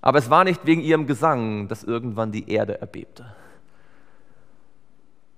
Aber es war nicht wegen ihrem Gesang, dass irgendwann die Erde erbebte.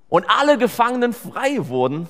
Und alle Gefangenen frei wurden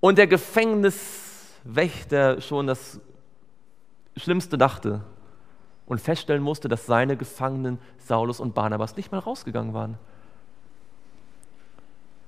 und der Gefängniswächter schon das Schlimmste dachte und feststellen musste, dass seine Gefangenen Saulus und Barnabas nicht mal rausgegangen waren.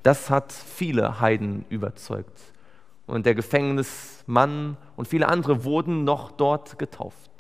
Das hat viele Heiden überzeugt. und der Gefängnismann und viele andere wurden noch dort getauft.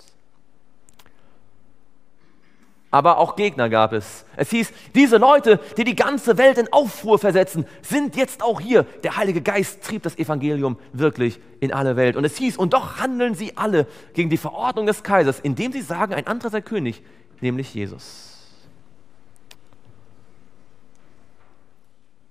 Aber auch Gegner gab es. Es hieß, diese Leute, die die ganze Welt in Aufruhr versetzen, sind jetzt auch hier. Der Heilige Geist trieb das Evangelium wirklich in alle Welt. Und es hieß, und doch handeln sie alle gegen die Verordnung des Kaisers, indem sie sagen, ein anderer sei König, nämlich Jesus.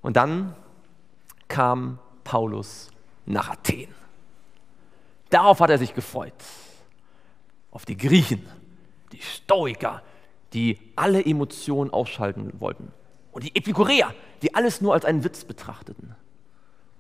Und dann kam Paulus nach Athen. Darauf hat er sich gefreut. Auf die Griechen, die Stoiker, die alle Emotionen ausschalten wollten. Und die Epikureer, die alles nur als einen Witz betrachteten.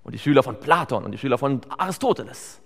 Und die Schüler von Platon und die Schüler von Aristoteles.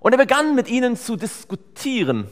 Und er begann mit ihnen zu diskutieren.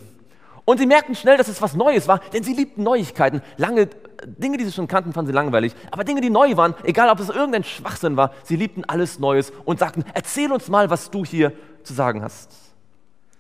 Und sie merkten schnell, dass es was Neues war, denn sie liebten Neuigkeiten. Lange Dinge, die sie schon kannten, fanden sie langweilig. Aber Dinge, die neu waren, egal ob es irgendein Schwachsinn war, sie liebten alles Neues und sagten, erzähl uns mal, was du hier zu sagen hast.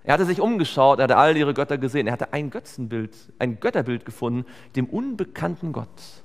Er hatte sich umgeschaut, er hatte all ihre Götter gesehen, er hatte ein Götzenbild, ein Götterbild gefunden, dem unbekannten Gott.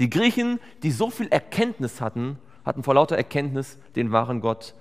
Die Griechen, die so viel Erkenntnis hatten, hatten vor lauter Erkenntnis den wahren Gott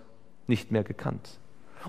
nicht mehr gekannt.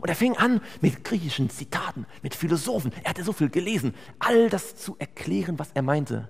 Und er fing an mit griechischen Zitaten, mit Philosophen. Er hatte so viel gelesen, all das zu erklären, was er meinte.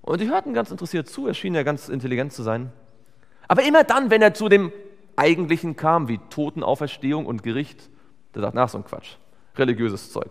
Und die hörten ganz interessiert zu, er schien ja ganz intelligent zu sein. Aber immer dann, wenn er zu dem Eigentlichen kam, wie Totenauferstehung und Gericht, der sagt, nach so ein Quatsch, religiöses Zeug.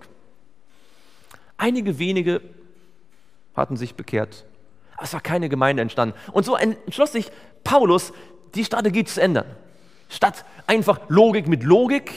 Einige wenige hatten sich bekehrt, es war keine Gemeinde entstanden. Und so entschloss sich Paulus, die Strategie zu ändern. Statt einfach Logik mit Logik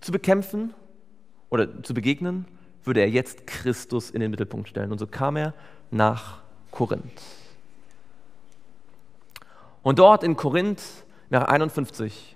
zu bekämpfen oder zu begegnen, würde er jetzt Christus in den Mittelpunkt stellen. Und so kam er nach Korinth. Und dort in Korinth, nach 51,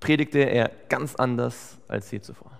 predigte er ganz anders als je zuvor.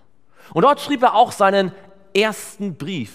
Und dort schrieb er auch seinen ersten Brief,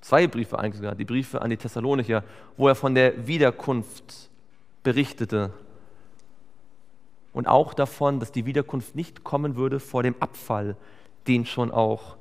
zwei Briefe eigentlich sogar, die Briefe an die Thessalonicher, wo er von der Wiederkunft berichtete und auch davon, dass die Wiederkunft nicht kommen würde vor dem Abfall, den schon auch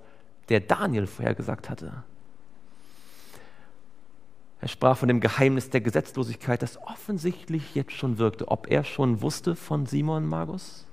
der Daniel vorhergesagt hatte. Er sprach von dem Geheimnis der Gesetzlosigkeit, das offensichtlich jetzt schon wirkte. Ob er schon wusste von Simon Magus?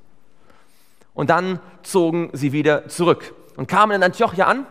Und dann zogen sie wieder zurück und kamen in Antiochia an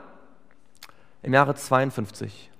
im Jahre 52.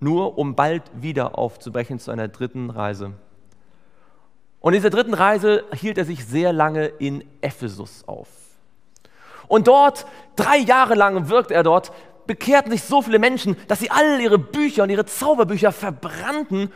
Nur um bald wieder aufzubrechen zu einer dritten Reise. Und in dieser dritten Reise hielt er sich sehr lange in Ephesus auf. Und dort, drei Jahre lang wirkt er dort, bekehrten sich so viele Menschen, dass sie all ihre Bücher und ihre Zauberbücher verbrannten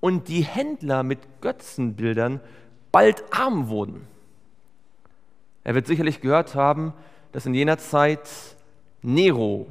und die Händler mit Götzenbildern bald arm wurden. Er wird sicherlich gehört haben, dass in jener Zeit Nero,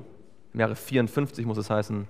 im Jahre 54 muss es heißen,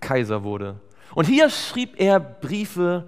Kaiser wurde. Und hier schrieb er Briefe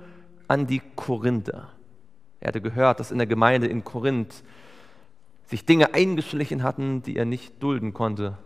an die Korinther. Er hatte gehört, dass in der Gemeinde in Korinth sich Dinge eingeschlichen hatten, die er nicht dulden konnte.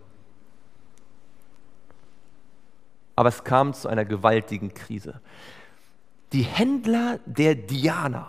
Aber es kam zu einer gewaltigen Krise. Die Händler der Diana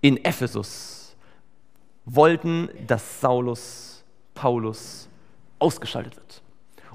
in Ephesus wollten, dass Saulus, Paulus ausgeschaltet wird.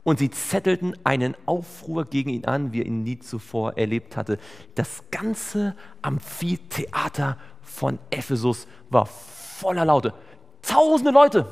Und sie zettelten einen Aufruhr gegen ihn an, wie er ihn nie zuvor erlebt hatte. Das ganze Amphitheater von Ephesus war voller Laute. Tausende Leute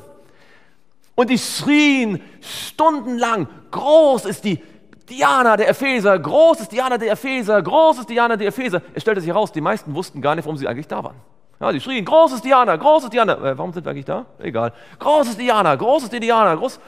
und die schrien stundenlang, groß ist die Diana der Epheser, groß ist Diana der Epheser, groß ist Diana der Epheser. Es stellte sich heraus, die meisten wussten gar nicht, warum sie eigentlich da waren. Ja, die schrien, groß ist Diana, groß ist Diana. Äh, warum sind wir eigentlich da? Egal. Groß ist Diana, groß ist die Diana, groß.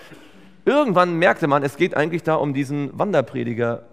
Irgendwann merkte man, es geht eigentlich da um diesen Wanderprediger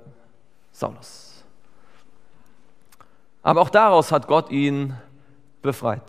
Saulus. Aber auch daraus hat Gott ihn befreit.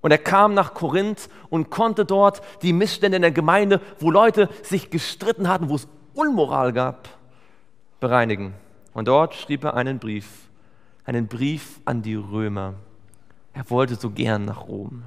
Und er kam nach Korinth und konnte dort die Missstände in der Gemeinde, wo Leute sich gestritten hatten, wo es Unmoral gab, bereinigen. Und dort schrieb er einen Brief, einen Brief an die Römer. Er wollte so gern nach Rom.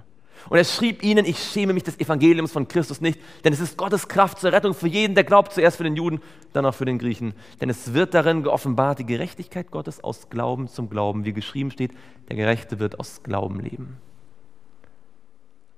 Und er schrieb ihnen, ich schäme mich des Evangeliums von Christus nicht, denn es ist Gottes Kraft zur Rettung für jeden, der glaubt, zuerst für den Juden, dann auch für den Griechen. Denn es wird darin geoffenbart die Gerechtigkeit Gottes aus Glauben zum Glauben, wie geschrieben steht, der Gerechte wird aus Glauben leben.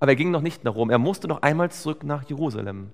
Aber er ging noch nicht nach Rom. Er musste noch einmal zurück nach Jerusalem.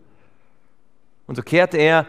Und so kehrte er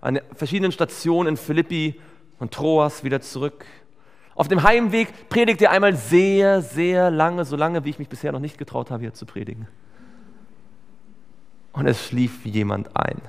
an verschiedenen Stationen in Philippi und Troas wieder zurück. Auf dem Heimweg predigt er einmal sehr, sehr lange, so lange, wie ich mich bisher noch nicht getraut habe, hier zu predigen. Und es schlief jemand ein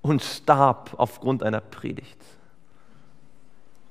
und starb aufgrund einer Predigt.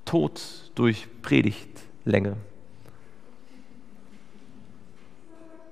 Tod durch Predigtlänge.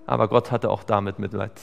Aber Gott hatte auch damit Mitleid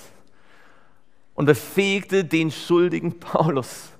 und befähigte den schuldigen Paulus,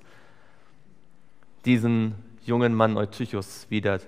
diesen jungen Mann Eutychus wieder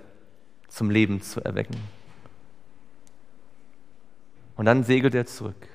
zum Leben zu erwecken. Und dann segelt er zurück.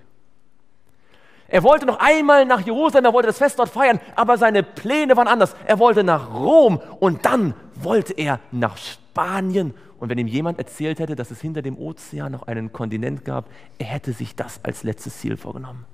Er wollte noch einmal nach Jerusalem, er wollte das Fest dort feiern, aber seine Pläne waren anders. Er wollte nach Rom und dann wollte er nach Spanien. Und wenn ihm jemand erzählt hätte, dass es hinter dem Ozean noch einen Kontinent gab, er hätte sich das als letztes Ziel vorgenommen.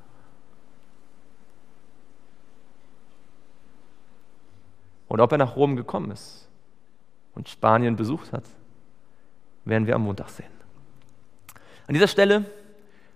Und ob er nach Rom gekommen ist und Spanien besucht hat, werden wir am Montag sehen. An dieser Stelle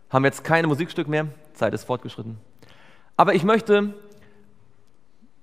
haben wir jetzt kein Musikstück mehr, Zeit ist fortgeschritten. Aber ich möchte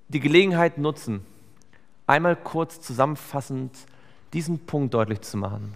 die Gelegenheit nutzen, einmal kurz zusammenfassend diesen Punkt deutlich zu machen.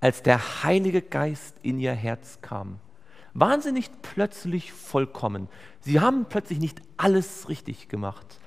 Als der Heilige Geist in ihr Herz kam, waren sie nicht plötzlich vollkommen. Sie haben plötzlich nicht alles richtig gemacht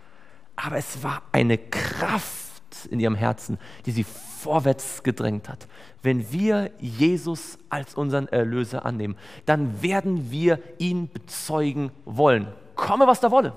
aber es war eine Kraft in ihrem Herzen, die sie vorwärts gedrängt hat. Wenn wir Jesus als unseren Erlöser annehmen, dann werden wir ihn bezeugen wollen. Komme, was da wolle.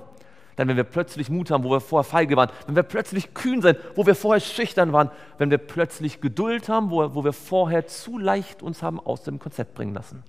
Dann, wenn wir plötzlich Mut haben, wo wir vorher feige waren, wenn wir plötzlich kühn sind, wo wir vorher schüchtern waren, wenn wir plötzlich Geduld haben, wo, wo wir vorher zu leicht uns haben aus dem Konzept bringen lassen.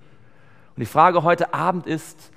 Und die Frage heute Abend ist,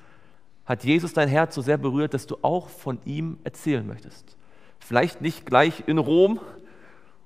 hat Jesus dein Herz so sehr berührt, dass du auch von ihm erzählen möchtest. Vielleicht nicht gleich in Rom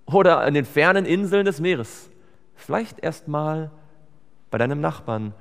oder an den fernen Inseln des Meeres. Vielleicht erst mal bei deinem Nachbarn,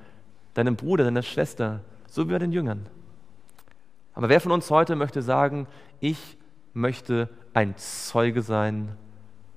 deinem Bruder, deiner Schwester, so wie bei den Jüngern. Aber wer von uns heute möchte sagen, ich möchte ein Zeuge sein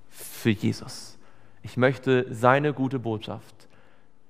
für Jesus. Ich möchte seine gute Botschaft,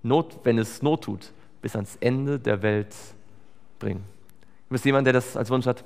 Not, wenn es Not tut, bis ans Ende der Welt bringen. Gibt es jemanden, der das als Wunsch hat?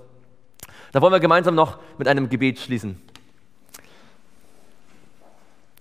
Da wollen wir gemeinsam noch mit einem Gebet schließen.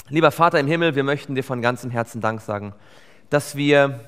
Lieber Vater im Himmel, wir möchten dir von ganzem Herzen Dank sagen, dass wir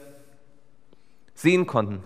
sehen konnten,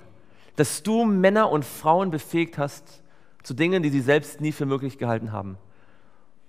dass du Männer und Frauen befähigt hast zu Dingen, die sie selbst nie für möglich gehalten haben.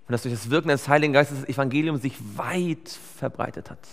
Und dass durch das Wirken des Heiligen Geistes das Evangelium sich weit verbreitet hat.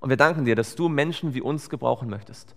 Und wir danken dir, dass du Menschen wie uns gebrauchen möchtest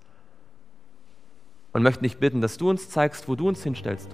und möchten dich bitten, dass du uns zeigst, wo du uns hinstellst,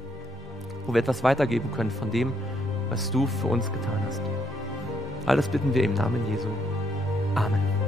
wo wir etwas weitergeben können von dem, was du für uns getan hast. Alles bitten wir im Namen Jesu. Amen.